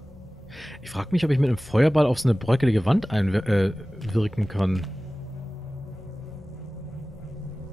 Ich frage mich, ob ich mit einem Feuerball auf so eine bröckelige Wand einwirken äh, kann.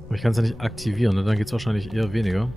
Aber ich kann es ja nicht aktivieren, ne? dann geht es wahrscheinlich eher weniger.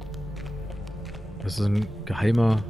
Das ist ein geheimer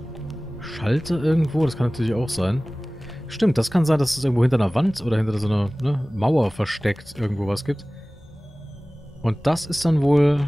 Schalter irgendwo, das kann natürlich auch sein. Stimmt, das kann sein, dass es irgendwo hinter einer Wand oder hinter so einer ne, Mauer versteckt irgendwo was gibt. Und das ist dann wohl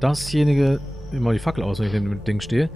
dasjenige... Immer die Fackel aus, wenn ich in dem Ding stehe.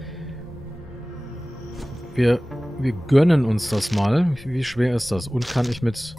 Wir, wir gönnen uns das mal. Wie schwer ist das? Und kann ich mit...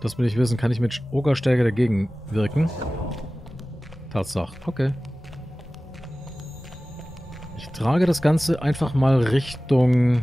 Das will ich wissen. Kann ich mit Ogerstärke dagegen wirken? Tatsache. Okay. Ich trage das Ganze einfach mal Richtung...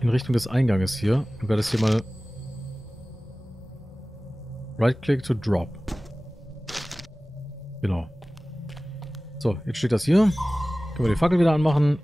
In Richtung des Einganges hier. Und werde das hier mal... Right-Click to Drop. Genau. So, jetzt steht das hier. Können wir die Fackel wieder anmachen.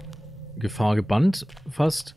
Gefahr gebannt fast.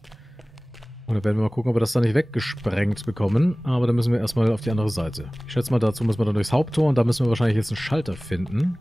Und dann werden wir mal gucken, ob wir das da nicht weggesprengt bekommen. Aber dann müssen wir erstmal auf die andere Seite. Ich schätze mal, dazu müssen wir dann durchs Haupttor und da müssen wir wahrscheinlich jetzt einen Schalter finden.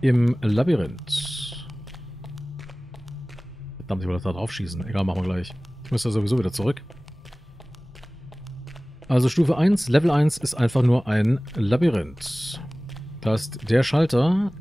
Im Labyrinth. Verdammt, ich wollte da drauf schießen. Egal, machen wir gleich. Ich muss da sowieso wieder zurück. Also Stufe 1, Level 1 ist einfach nur ein Labyrinth. Da ist der Schalter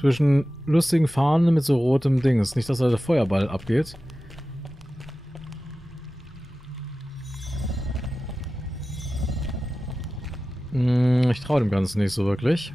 zwischen lustigen Fahnen mit so rotem Ding. Ist nicht, dass da der Feuerball abgeht. Hm, ich traue dem Ganzen nicht so wirklich.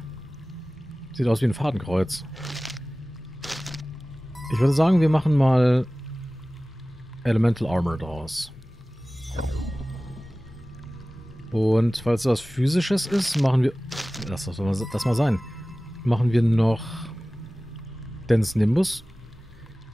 Sieht aus wie ein Fadenkreuz. Ich würde sagen, wir machen mal Elemental Armor draus. Und falls das physisches ist, machen wir... Lass das mal sein. Machen wir noch Dense Nimbus.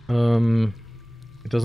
Ähm, das,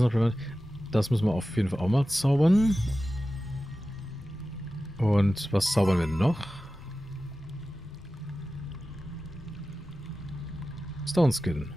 das müssen wir auf jeden Fall auch mal zaubern. Und was zaubern wir noch? Stone Skin.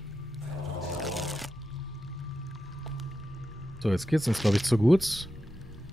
So, jetzt geht es uns, glaube ich, zu gut.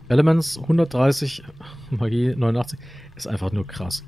Elements 130, Magie 89. Ist einfach nur krass.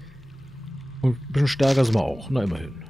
Und ein bisschen stärker sind wir auch. Na, immerhin.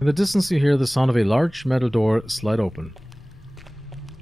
In the distance you hear the sound of a large metal door slide open.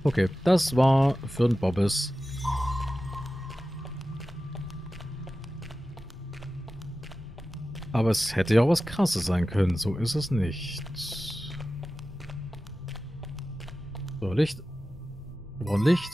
Okay, das war für den Bobbes. Aber es hätte ja auch was krasses sein können. So ist es nicht. So, Licht. Brauchen Licht.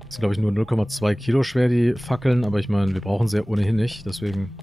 Das sind, glaube ich, nur 0,2 Kilo schwer, die Fackeln. Aber ich meine, wir brauchen sie ja ohnehin nicht. Deswegen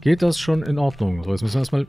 geht das schon in Ordnung. So, jetzt müssen wir erstmal...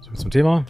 So, zum Thema.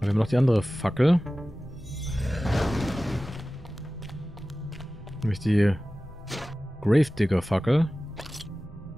Wir haben noch die andere Fackel. Nämlich die Gravedigger-Fackel.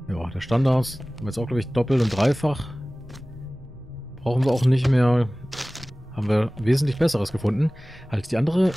Ja, der Standard. Haben wir jetzt auch, glaube ich, doppelt und dreifach. Brauchen wir auch nicht mehr. Haben wir wesentlich besseres gefunden. Halt, die andere...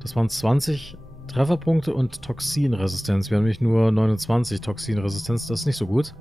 Das waren 20 Trefferpunkte und Toxinresistenz. Wir haben nämlich nur 29 Toxinresistenz. Das ist nicht so gut.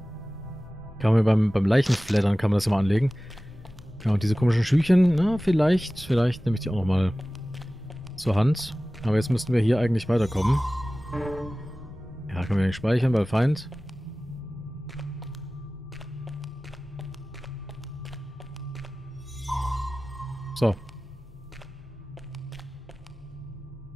Kann man beim, beim Leichenflattern kann man das immer anlegen. Ja, und diese komischen Schüchen, na, vielleicht, vielleicht nehme ich die auch nochmal zur Hand. Aber jetzt müssten wir hier eigentlich weiterkommen. Ja, können wir nicht speichern, weil Feind.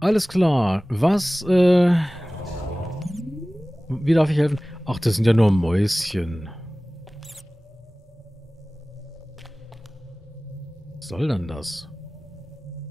Alles klar. Was, äh... Wie darf ich helfen? Ach, das sind ja nur Mäuschen. Was soll denn das?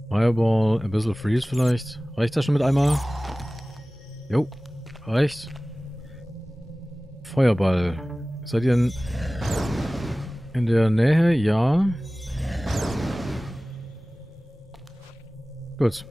Fireball, Abyssal Freeze vielleicht. Reicht das schon mit einmal? Jo, reicht. Feuerball. Seid ihr in, in der Nähe? Ja. Gut.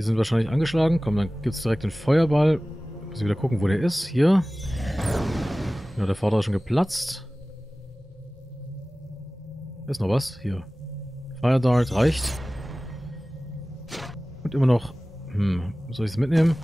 Die sind wahrscheinlich angeschlagen. Komm, dann gibt es direkt den Feuerball. Muss ich wieder gucken, wo der ist. Hier. Ja, der Vorder ist schon geplatzt. Ist noch was? Hier. Fire Dart reicht. Und immer noch... Hm, soll ich es mitnehmen?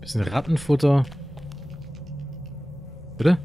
Bisschen Rattenfutter. Bitte?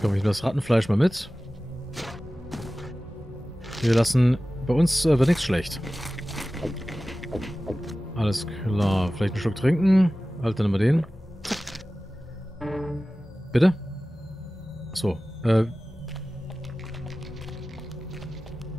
Komm, ich nehme das Rattenfleisch mal mit. Wir lassen... Bei uns äh, wird nichts schlecht. Alles klar. Vielleicht einen Schluck trinken. Halt, dann immer den. Bitte? So. Äh,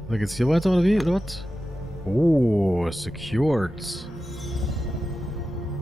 dann geht's hier weiter, oder wie? Oder was? Oh, secured.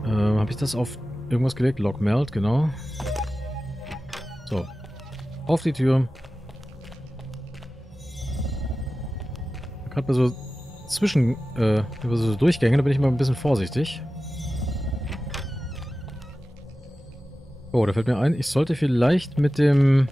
Ähm, habe ich das auf irgendwas gelegt? Lock Melt, genau. So. Auf die Tür. Gerade bei so zwischen, äh, über so Durchgänge, da bin ich mal ein bisschen vorsichtig. Oh, da fällt mir ein, ich sollte vielleicht mit dem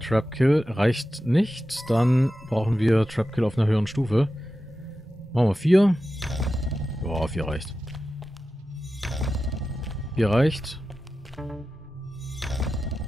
Trapkill reicht nicht. Dann brauchen wir Trapkill auf einer höheren Stufe. Machen wir vier. Ja, vier reicht. Vier reicht.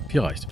Vier reicht.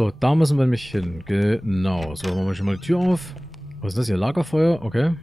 So, da müssen wir nämlich hin. Genau. So, machen wir schon mal die Tür auf. Was ist das hier? Lagerfeuer? Okay.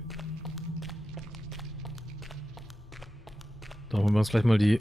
Da holen wir uns gleich mal die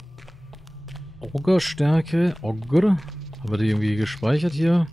Ogre-Stärke. Ogre. Haben wir die irgendwie gespeichert hier?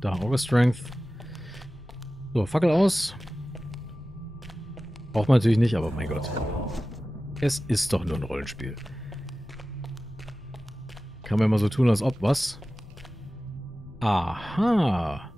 Da, Auger Strength. So, Fackel aus. Braucht man natürlich nicht, aber mein Gott. Es ist doch nur ein Rollenspiel. Kann man mal so tun, als ob was. Aha.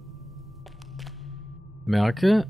Merke.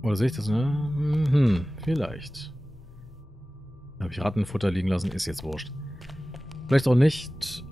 Oder sehe ich das? Ne? Hm, vielleicht. Habe ich Rattenfutter liegen lassen, ist jetzt wurscht. Vielleicht auch nicht.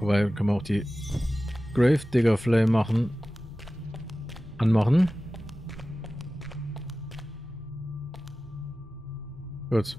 Wobei, können wir auch die Gravedigger Flame machen. Anmachen. Gut.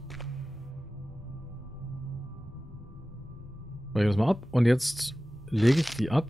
Speichere das mal ab. Und jetzt lege ich die ab.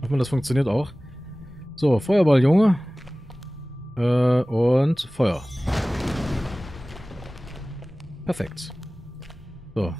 Hoffen wir, das funktioniert auch. So, Feuerball, Junge. Äh, und Feuer. Perfekt. So,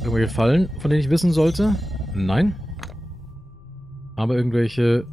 Irgendwelche Fallen, von denen ich wissen sollte? Nein. Aber irgendwelche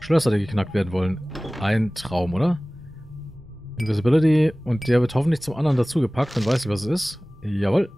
Schlösser, die geknackt werden wollen. Ein Traum, oder? Invisibility. Und der wird hoffentlich zum anderen dazugepackt. Dann weiß ich, was es ist. Jawohl.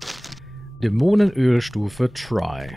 Dämonenölstufe Try.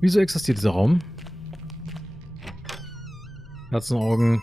Wieso existiert dieser Raum? Herzenaugen.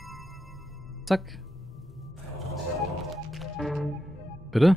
Zack. Bitte?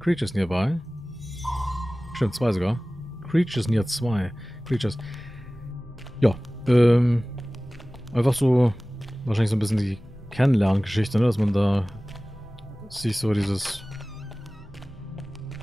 Creatures nearby. Stimmt, zwei sogar. Creatures near zwei. Creatures. Ja, ähm, einfach so, wahrscheinlich so ein bisschen die Kennenlerngeschichte, ne? dass man da sich so dieses,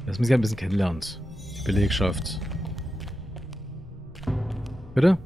dass man sich ein bisschen kennenlernt. Die Belegschaft. Bitte?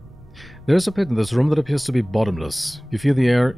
There is a pit in this room that appears to be bottomless. You feel the air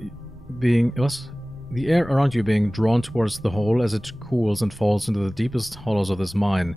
being... Was? The air around you being drawn towards the hole as it cools and falls into the deepest hollows of this mine.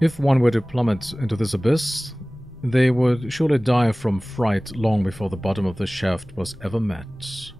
If one were to plummet into this abyss, they would surely die from fright long before the bottom of the shaft was ever met.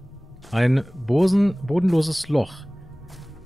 Ein Bosen, bodenloses Loch.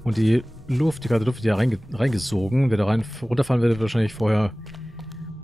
Und die Luft, die kalte Luft, die da reinge reingesogen. Wer da rein runterfallen wird, wahrscheinlich vorher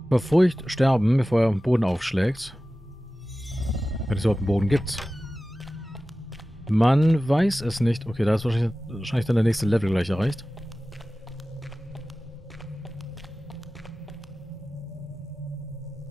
vor Furcht sterben, bevor er am Boden aufschlägt. Wenn es überhaupt einen Boden gibt. Man weiß es nicht. Okay, da ist wahrscheinlich, wahrscheinlich dann der nächste Level gleich erreicht.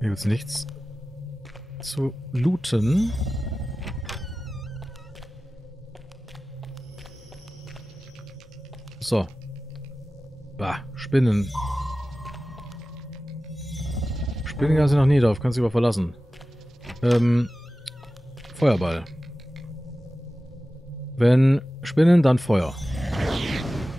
Hier gibt es nichts zu looten. So. Bah, Spinnen. Spinnen kannst du noch nie drauf, kannst du über verlassen. Ähm, Feuerball. Wenn Spinnen, dann Feuer.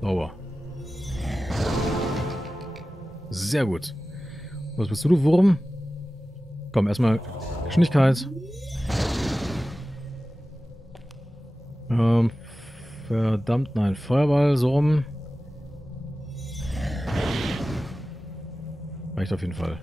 Sauber. Sehr gut. Was bist du, du Wurm? Komm, erstmal Geschwindigkeit. Ähm, verdammt, nein. Feuerball, so rum. Reicht auf jeden Fall.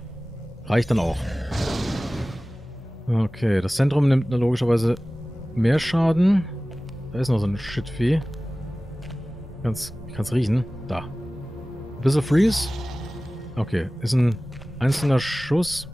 Reicht dann auch. Okay, das Zentrum nimmt logischerweise mehr Schaden. Da ist noch so ein Shitvieh. Kann's, ich kann's riechen. Da. Bisschen Freeze. Okay, ist ein einzelner Schuss.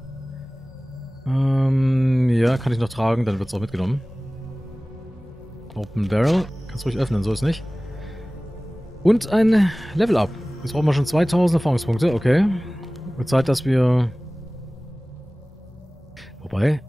Ähm, ja, kann ich noch tragen, dann wird's auch mitgenommen. Open Barrel. Kannst ruhig öffnen, so ist nicht. Und ein Level Up. Jetzt brauchen wir schon 2000 Erfahrungspunkte, okay. Wird Zeit, dass wir... Wobei,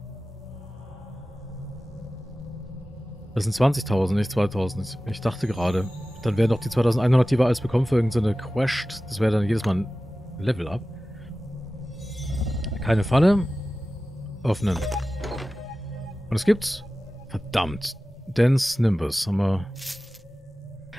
Das sind 20.000, nicht 2.000. Ich dachte gerade, dann wären doch die 2.100, die wir alles bekommen für irgendeine Quest. Das wäre dann jedes Mal ein Level-Up. Keine Falle. Öffnen. Und es gibt... Verdammt. Dense Nimbus. Haben wir...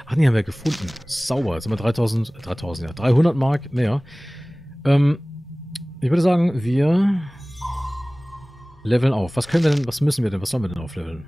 Ach nee, haben wir gefunden. Sauber. Jetzt haben wir 3000... 3000, ja. 300 Mark mehr. Ähm, ich würde sagen, wir... Leveln auf. Was können wir denn... Was müssen wir denn? Was sollen wir denn aufleveln?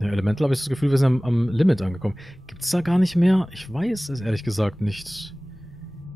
Ja, Elemental habe ich das Gefühl, wir sind am, am Limit angekommen. Gibt es da gar nicht mehr? Ich weiß es ehrlich gesagt nicht.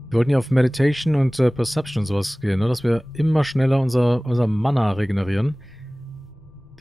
Wir wollten ja auf Meditation und äh, Perception und sowas gehen, ne? dass wir immer schneller unser, unser Mana regenerieren.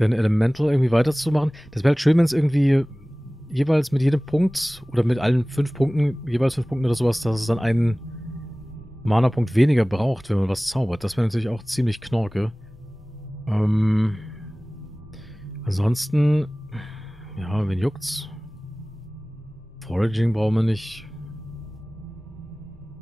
Denn Elemental irgendwie weiterzumachen. Das wäre halt schön, wenn es irgendwie jeweils mit jedem Punkt oder mit allen fünf Punkten, jeweils fünf Punkten oder sowas, dass es dann einen Mana-Punkt weniger braucht, wenn man was zaubert. Das wäre natürlich auch ziemlich knorke. Ähm, ansonsten ja, wen juckt's? Foraging brauchen wir nicht.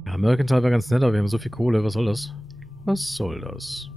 Ja, Mercantile wäre ganz nett, aber wir haben so viel Kohle. Was soll das? Was soll das?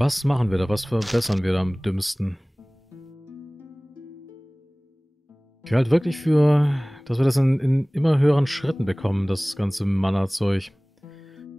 Was machen wir da? Was verbessern wir da am dümmsten? Ich halte wirklich für, dass wir das in, in, immer höheren Schritten bekommen, das ganze Mana-Zeug.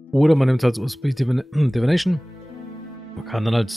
Oder man nimmt halt so Divination. Man kann dann halt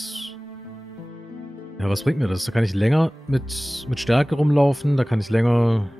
ja, was bringt mir das? Da kann ich länger mit, mit Stärke rumlaufen, da kann ich länger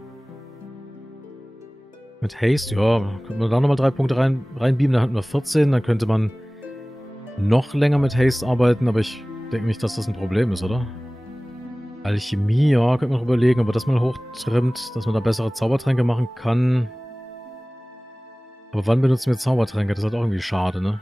mit Haste, ja, könnte man da nochmal drei Punkte rein, reinbeamen, da hatten wir 14, dann könnte man noch länger mit Haste arbeiten, aber ich denke nicht, dass das ein Problem ist, oder? Alchemie, ja, könnte man noch überlegen, ob man das mal hochtrimmt, dass man da bessere Zaubertränke machen kann. Aber wann benutzen wir Zaubertränke? Das ist halt auch irgendwie schade, ne?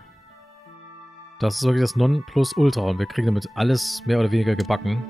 Das ist wirklich das Nonplusultra und wir kriegen damit alles mehr oder weniger gebacken.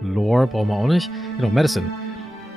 Lore brauchen wir auch nicht. Genau, Medicine.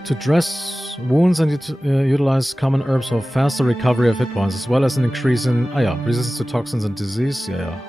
To dress wounds and ut uh, utilize common herbs for faster recovery of hit points, as well as an increase in, ah ja, resistance to toxins and disease, ja, ja.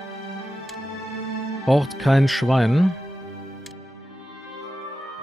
Braucht kein Schwein.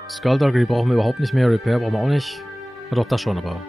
Skullduggery brauchen wir überhaupt nicht mehr, Repair brauchen wir auch nicht. Ja doch, das schon, aber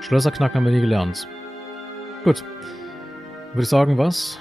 Schlösser knacken haben wir nie gelernt. Gut. Würde ich sagen, was?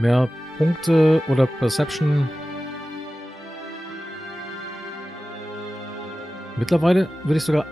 Mehr Punkte oder Perception Mittlerweile würde ich sogar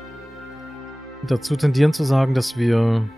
dazu tendieren zu sagen, dass wir...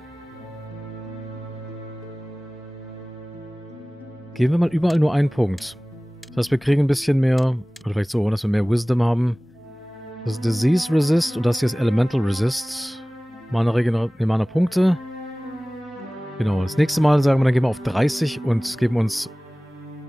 Gehen wir mal überall nur einen Punkt. Das heißt, wir kriegen ein bisschen mehr, oder vielleicht so, dass wir mehr Wisdom haben. Das ist Disease Resist und das hier ist Elemental Resist. Mana, nee, Mana Punkte. Genau, das nächste Mal sagen wir, dann gehen wir auf 30 und geben uns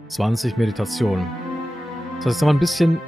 20 Meditation. Das heißt, jetzt haben wir ein bisschen,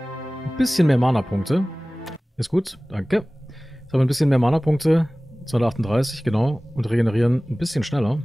ein bisschen mehr Mana-Punkte. Ist gut, danke. Jetzt haben wir ein bisschen mehr Mana-Punkte. 238, genau. Und regenerieren ein bisschen schneller.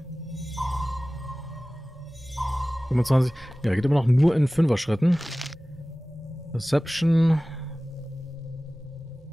25. Ja, geht immer noch nur in 5er Schritten. Perception.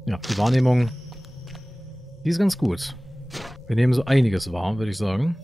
Ja, die Wahrnehmung. Die ist ganz gut. Wir nehmen so einiges wahr, würde ich sagen.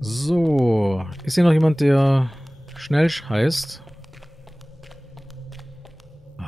So. Ist hier noch jemand, der schnell heißt?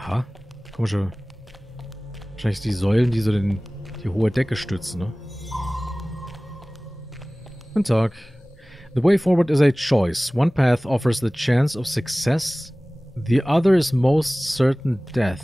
Aha. Komische. Wahrscheinlich die Säulen, die so den, die hohe Decke stützen, ne? Guten Tag. The way forward is a choice. One path offers the chance of success. The other is most certain death.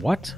What?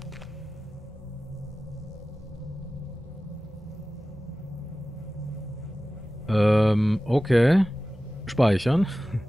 Ähm, okay. Speichern.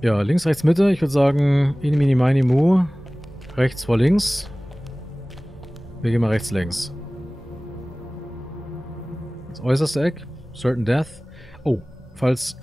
Ja, links, rechts, Mitte. Ich würde sagen, ini, mini, mini, mu. Rechts vor links. Wir gehen mal rechts, links. Das äußerste Eck. Certain Death. Oh, falls,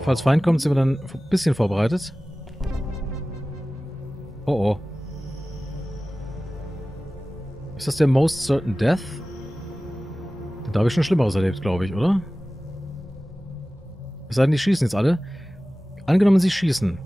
falls Feind kommt, sind wir dann ein bisschen vorbereitet. Oh oh. Ist das der Most Certain Death? Da habe ich schon Schlimmeres erlebt, glaube ich, oder? Es sei denn, die schießen jetzt alle. Angenommen, sie schießen.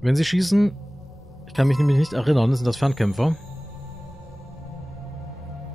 Wenn sie schießen, ich kann mich nämlich nicht erinnern, sind das Fernkämpfer.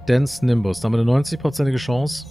Dense Nimbus. Da haben wir eine 90%ige Chance,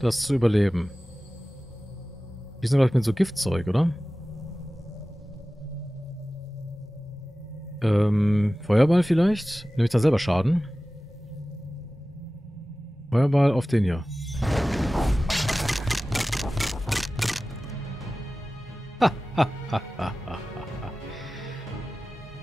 das zu überleben. Die sind, glaube ich, mit so Giftzeug, oder? Ähm, Feuerball vielleicht? Nehme ich da selber Schaden? Feuerball auf den hier.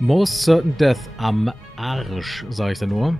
Most certain death am Arsch, sage ich da nur.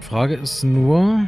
Frage ist nur...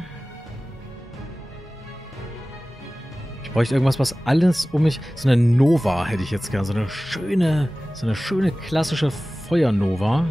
Ich bräuchte irgendwas, was alles um mich... So eine Nova hätte ich jetzt gern. So eine schöne, so eine schöne klassische Feuernova.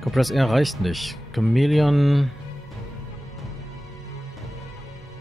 Compress R reicht nicht. Chameleon...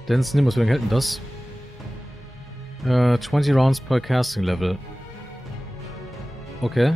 Dense Nimbus, wie lange hält denn das? Uh, äh, 20 Rounds per Casting Level. Okay.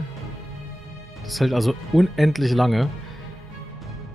Das hält also unendlich lange.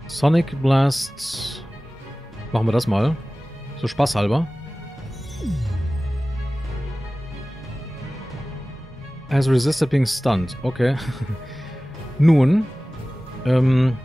Sonic Blast. Machen wir das mal. So spaßhalber. Has resisted being stunned. Okay. Nun. Ähm.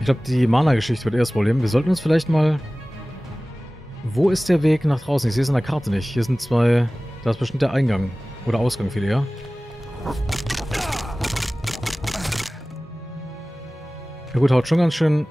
Ich glaube, die Mana-Geschichte wird eher das Problem. Wir sollten uns vielleicht mal wo ist der Weg nach draußen? Ich sehe es an der Karte nicht. Hier sind zwei... Da ist bestimmt der Eingang. Oder Ausgang viel eher. Ja gut, haut schon ganz schön...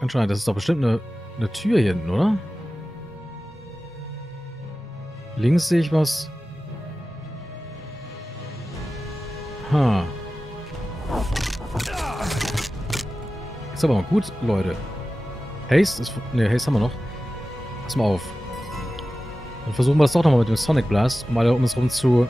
Anscheinend, das ist doch bestimmt eine, eine Tür hier hinten, oder? Links sehe ich was. Ha. Ist aber mal gut, Leute. Haste ist... Ne, Haste haben wir noch. Pass mal auf. Dann versuchen wir das doch nochmal mit dem Sonic Blast, um alle um uns rum zu...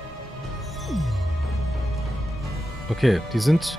Okay, die sind,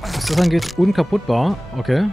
was das angeht, unkaputtbar. Okay.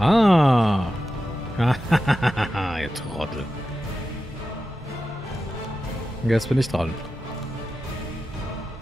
Ah. Ihr Trottel. Jetzt bin ich dran.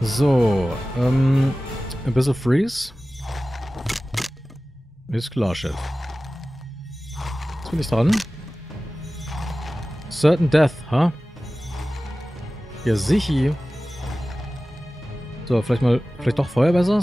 So, ähm, ein bisschen Freeze. Ist klar, Chef. Jetzt bin ich dran. Certain Death, ha? Huh? Ja, sicher. So, vielleicht mal, vielleicht doch Feuer besser?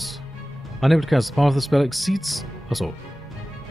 Unable to cast. Power of the spell exceeds... Achso.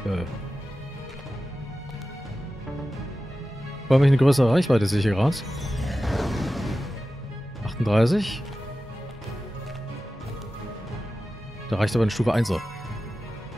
Äh. Weil ich eine größere Reichweite sehe ich hier gerade. 38. reicht aber eine Stufe 1er.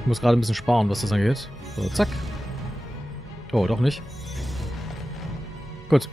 Ich muss gerade ein bisschen sparen, was das angeht. So, zack. Oh, doch nicht. Gut.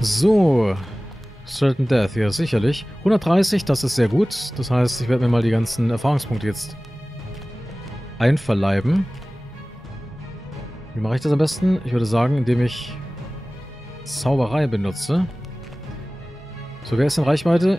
So. Certain Death, ja sicherlich. 130, das ist sehr gut. Das heißt, ich werde mir mal die ganzen Erfahrungspunkte jetzt einverleiben. Wie mache ich das am besten? Ich würde sagen, indem ich Zauberei benutze. So, wer ist in Reichweite?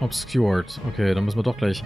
Obscured. Okay, dann müssen wir doch gleich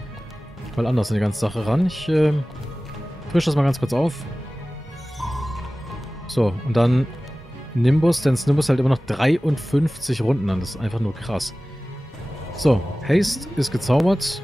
mal anders in die ganze Sache ran. Ich äh, frische das mal ganz kurz auf. So, und dann Nimbus, denn Nimbus halt immer noch 53 Runden an. Das ist einfach nur krass. So, Haste ist gezaubert.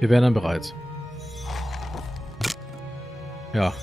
Wir wären dann bereit. Ja,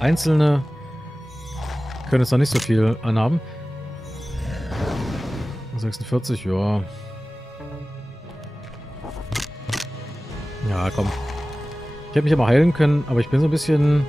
einzelne können jetzt noch nicht so viel anhaben. 46, ja. Ja, komm. Ich hätte mich aber heilen können, aber ich bin so ein bisschen...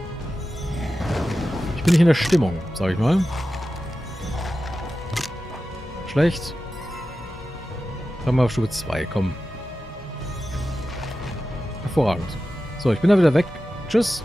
Ich bin nicht in der Stimmung, sag ich mal. Schlecht. Fangen wir auf Stufe 2, komm. Hervorragend. So, ich bin da wieder weg. Tschüss.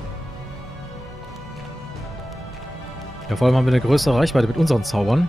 Ja, vor allem haben wir eine größere Reichweite mit unseren Zaubern.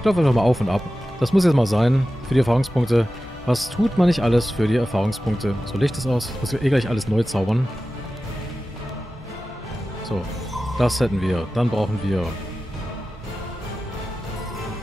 Ich laufe einfach mal auf und ab. Das muss jetzt mal sein für die Erfahrungspunkte. Was tut man nicht alles für die Erfahrungspunkte? So, Licht ist aus. Ich muss eh gleich alles neu zaubern. So, das hätten wir. Dann brauchen wir...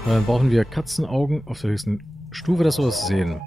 Dann brauchen wir Katzenaugen auf der höchsten Stufe, dass wir das sehen.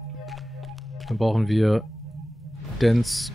Dann brauchen wir Dance,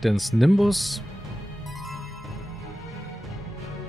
Dance Nimbus.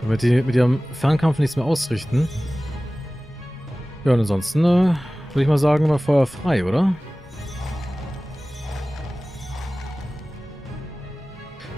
Damit die mit ihrem Fernkampf nichts mehr ausrichten. Ja, und ansonsten äh, würde ich mal sagen, immer Feuer frei, oder?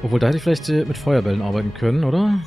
Obwohl, da hätte ich vielleicht äh, mit Feuerbällen arbeiten können, oder?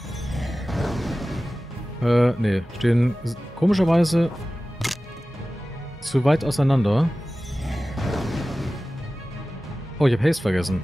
Äh, nee. Stehen komischerweise zu weit auseinander. Oh, ich habe Haste vergessen.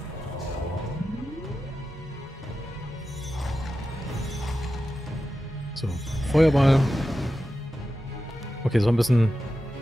So, Feuerball. Okay, war ein bisschen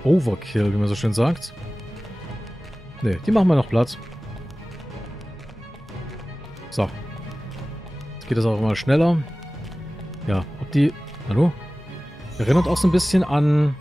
Overkill, wie man so schön sagt. Ne, die machen wir noch Platz. So. Jetzt geht das auch immer schneller. Ja, ob die... Hallo? Erinnert auch so ein bisschen an...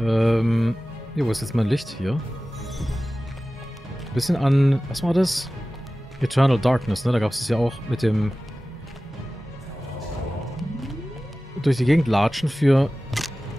Ähm... Hier, wo ist jetzt mein Licht? Hier. Ein bisschen an... Was war das? Eternal Darkness, ne? Da gab es es ja auch mit dem durch die Gegend latschen für,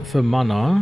für Mana.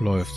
Läuft.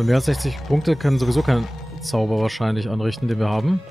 Bei mehr als 60 Punkte können sowieso kein Zauber wahrscheinlich anrichten, den wir haben.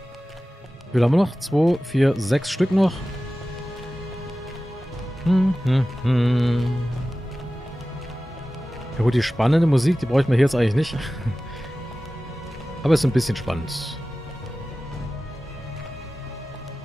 Wie viel haben wir noch? 2, 4, 6 Stück noch. Hm, hm, hm. Ja gut, die spannende Musik, die bräuchten wir hier jetzt eigentlich nicht. Aber ist ein bisschen spannend.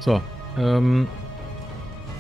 So, ähm,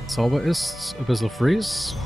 Zauber ist Abyssal Freeze.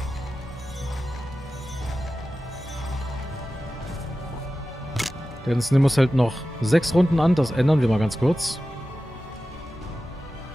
Denn es nimmt halt noch sechs Runden an, das ändern wir mal ganz kurz.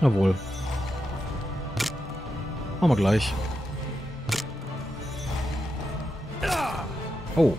Jawohl. Machen wir gleich. Oh.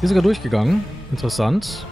Hier ist sogar durchgegangen. Interessant.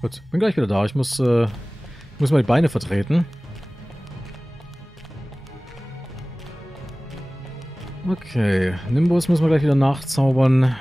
Gut, bin gleich wieder da. Ich muss, äh, muss mal die Beine vertreten. Okay, Nimbus müssen wir gleich wieder nachzaubern.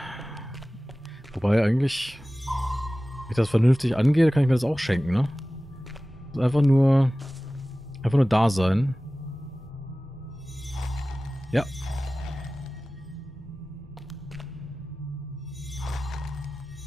Wobei eigentlich, wenn ich das vernünftig angehe, kann ich mir das auch schenken, ne? Einfach nur, einfach nur da sein. Ja.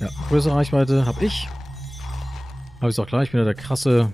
Ja, größere Reichweite habe ich. Aber ist auch klar, ich bin ja der krasse,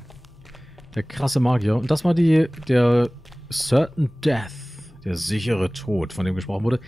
der krasse Magier. Und das war die, der Certain Death, der sichere Tod, von dem gesprochen wurde.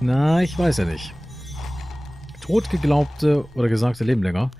Na, ich weiß ja nicht. Tod geglaubte oder gesagte leben länger.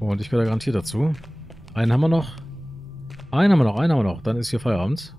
Und ich gehöre garantiert dazu. Einen haben wir noch. Einen haben wir noch, einen haben wir noch. Dann ist hier Feierabend.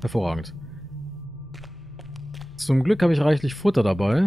Hervorragend. Zum Glück habe ich reichlich Futter dabei.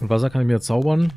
Und Wasser kann ich mir zaubern.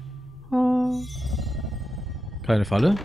Keine Falle.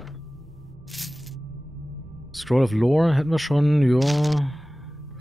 Scroll of Lore hätten wir schon. Ja.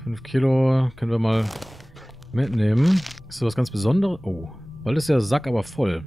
5 Kilo können wir mal mitnehmen. Ist das was ganz Besonderes? Oh. Bald ist der Sack aber voll.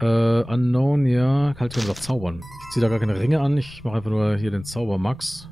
Äh, Unknown, ja. Kalt können wir doch zaubern. Ich ziehe da gar keine Ringe an. Ich mache einfach nur hier den Zauber Max.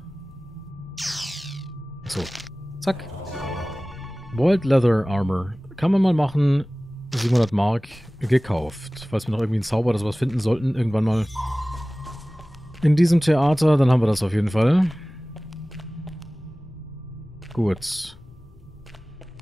So. Zack. Boiled Leather Armor. Kann man mal machen. 700 Mark gekauft. Falls wir noch irgendwie einen Zauber oder sowas finden sollten, irgendwann mal in diesem Theater, dann haben wir das auf jeden Fall. Gut.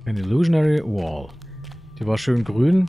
An Illusionary Wall. Die war schön grün.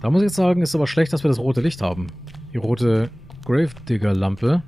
Da muss ich jetzt sagen, ist aber schlecht, dass wir das rote Licht haben. Die rote Gravedigger-Lampe.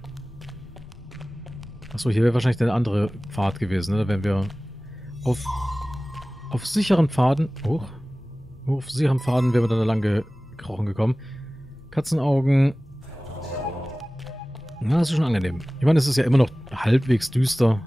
Achso, hier wäre wahrscheinlich der andere Pfad gewesen, ne? Da wären wir auf, auf sicheren Pfaden... Hoch. Auf sicheren Pfaden wären wir dann lang gekrochen gekommen. Katzenaugen. Na, das ist schon angenehm. Ich meine, es ist ja immer noch halbwegs düster.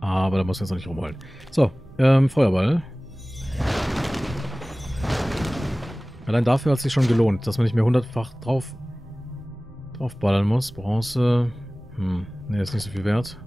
Aber da muss man jetzt noch nicht rumholen. So, ähm, Feuerball. Allein dafür hat es sich schon gelohnt, dass man nicht mehr hundertfach drauf draufballern muss. Bronze. Hm, ne, ist nicht so viel wert.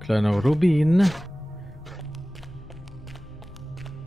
Kleiner Rubin.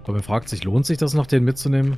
Aber man fragt sich, lohnt sich das noch, den mitzunehmen?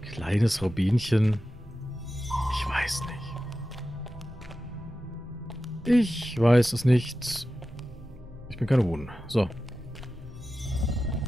Kleines Rubinchen. Ich weiß es nicht. Ich bin keine Huhn. So.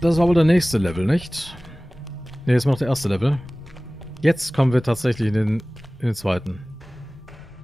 Das war wohl der nächste Level, nicht? Ne, jetzt noch der erste Level. Jetzt kommen wir tatsächlich in den, in den zweiten.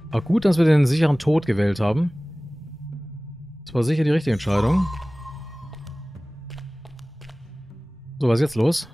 Aber gut, dass wir den sicheren Tod gewählt haben. Das war sicher die richtige Entscheidung. So, was ist jetzt los?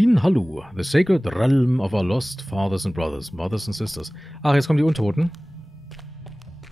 Winhalu, the sacred realm of our lost fathers and brothers, mothers and sisters. Ach, jetzt kommen die Untoten.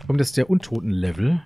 Kommt jetzt der Untoten-Level.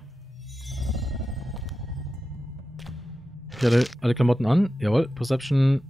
Ich alle, alle Klamotten an. Jawohl. Perception.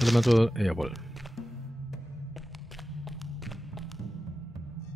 Elemental. Jawohl.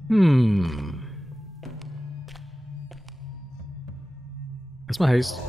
Hm. Erstmal Haste.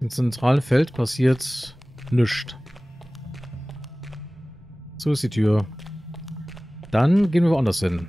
Im zentralen Feld passiert nichts. So ist die Tür. Dann gehen wir woanders hin.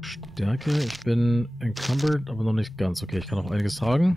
Stärke, ich bin encumbered, aber noch nicht ganz. Okay, ich kann auch einiges tragen.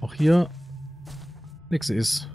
Auch hier nichts ist.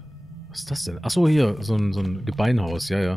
Was ist das denn? Achso, hier, so ein, so ein Gebeinhaus, ja, ja.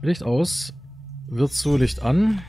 Licht aus, wird zu Licht an.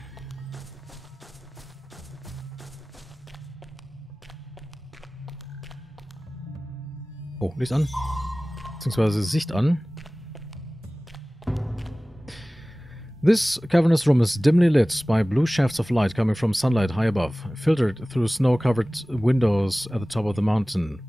Licht an. Beziehungsweise Sicht an. This cavernous room is dimly lit by blue shafts of light coming from sunlight high above, filtered through snow-covered windows at the top of the mountain.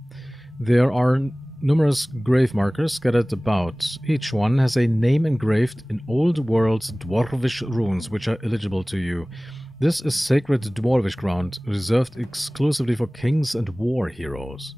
There are numerous grave markers scattered about. Each one has a name engraved in old world dwarvish runes which are illegible to you. This is sacred dwarvish ground, reserved exclusively for kings and war heroes.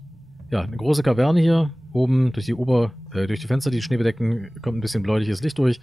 Ja, eine große Kaverne hier. Oben durch die Ober, äh, durch die Fenster, die Schnee bedecken, kommt ein bisschen bläuliches Licht durch.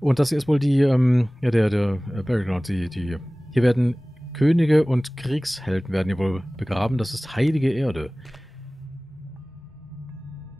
Und das hier ist wohl die, ähm, ja, der, der äh, Background, die, die, hier werden Könige und Kriegshelden werden hier wohl begraben. Das ist heilige Erde.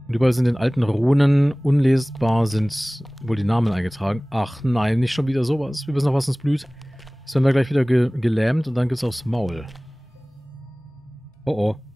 Und überall sind in alten Runen unlesbar sind wohl die Namen eingetragen. Ach nein, nicht schon wieder sowas. Wir wissen noch, was uns blüht. Jetzt werden wir gleich wieder ge gelähmt und dann gibt's aufs Maul. Oh oh.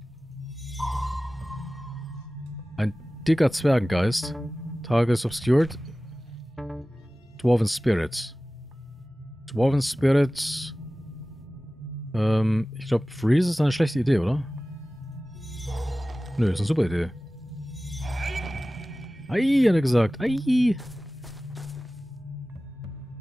Dicker Zwergengeist. Tages Obscured. Dwarven Spirit. Dwarven Spirit. Ähm, ich glaube, Freeze ist eine schlechte Idee, oder? Nö, ist eine super Idee. Ei, hat er gesagt. Ei.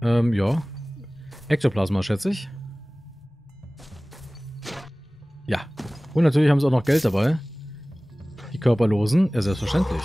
Ähm, ja. Ektoplasma, schätze ich. Ja. Und natürlich haben sie auch noch Geld dabei. Körperlosen? Ja, selbstverständlich.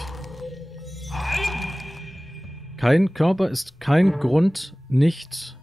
Kein Körper ist kein Grund, nicht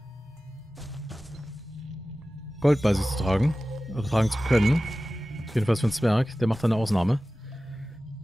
Gold bei sich zu tragen. Oder tragen zu können. Jedenfalls für einen Zwerg. Der macht eine Ausnahme.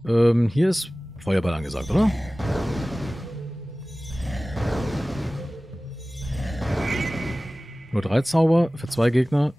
Ähm, hier ist Feuerball angesagt, oder? Nur drei Zauber für zwei Gegner.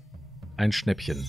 Ein Schnäppchen.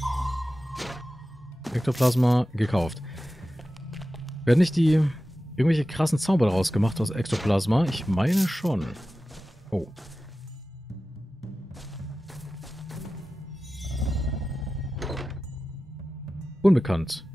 Ektoplasma gekauft. Werden nicht die irgendwelche krassen Zauber daraus gemacht aus Ektoplasma? Ich meine schon. Oh. Unbekannt.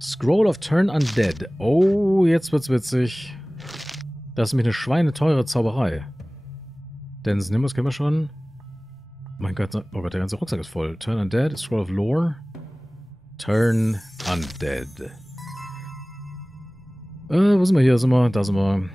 Scroll of Turn Undead. Oh, jetzt wird's witzig. Das ist nämlich eine schweineteure Zauberei. Denn Nimbus kennen wir schon. Mein Gott, oh Gott, der ganze Rucksack ist voll. Turn Undead, Scroll of Lore. Turn Undead. Wir? Da sind.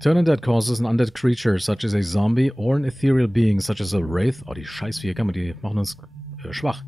Turn Undead causes an undead creature, such as a zombie, or an ethereal being, such as a wraith. Oh, die Scheißviecher, kann die machen uns äh, schwach.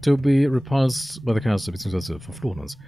To be repulsed by the caster, beziehungsweise verfluchen uns.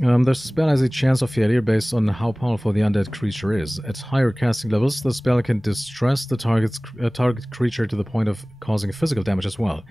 Um, the spell has a chance of failure based on how powerful the undead creature is. At higher casting levels, the spell can distress the target's, uh, target creature to the point of causing physical damage as well.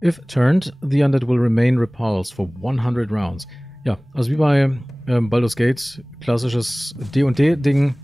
If turned, the undead will remain repulsed for 100 rounds. Ja, also wie bei ähm, Baldur's Gate, klassisches D&D-Ding.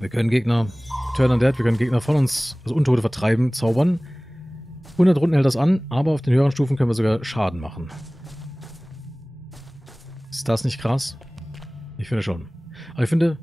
Wir können Gegner turn undead, wir können Gegner von uns, also Untote vertreiben, zaubern. 100 Runden hält das an, aber auf den höheren Stufen können wir sogar Schaden machen. Ist das nicht krass? Ich finde schon. Aber ich finde,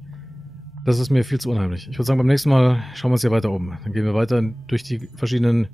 das ist mir viel zu unheimlich. Ich würde sagen, beim nächsten Mal schauen wir uns hier weiter um. Dann gehen wir weiter durch die verschiedenen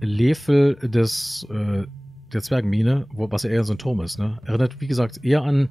Lefel des, äh, der Zwergenmine, wo, was ja eher so ein Turm ist. Ne? Erinnert, wie gesagt, eher an,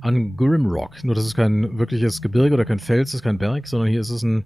an Grimrock. Nur, das ist kein wirkliches Gebirge oder kein Fels, das ist kein Berg, sondern hier ist es ein,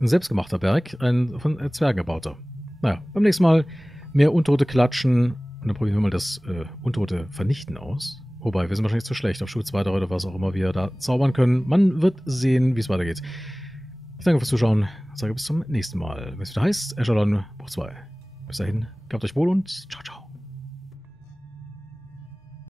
ein selbstgemachter Berg, ein von Zwergen gebauter. Naja, beim nächsten Mal mehr Untote klatschen und dann probieren wir mal das äh, Untote vernichten aus. Wobei, wir sind wahrscheinlich zu schlecht auf Stufe 2 oder was auch immer wir da zaubern können. Man wird sehen, wie es weitergeht. Ich danke fürs Zuschauen. Sage bis zum nächsten Mal. Wenn es wieder heißt, Echelon Buch 2. Bis dahin, gehabt euch wohl und ciao, ciao.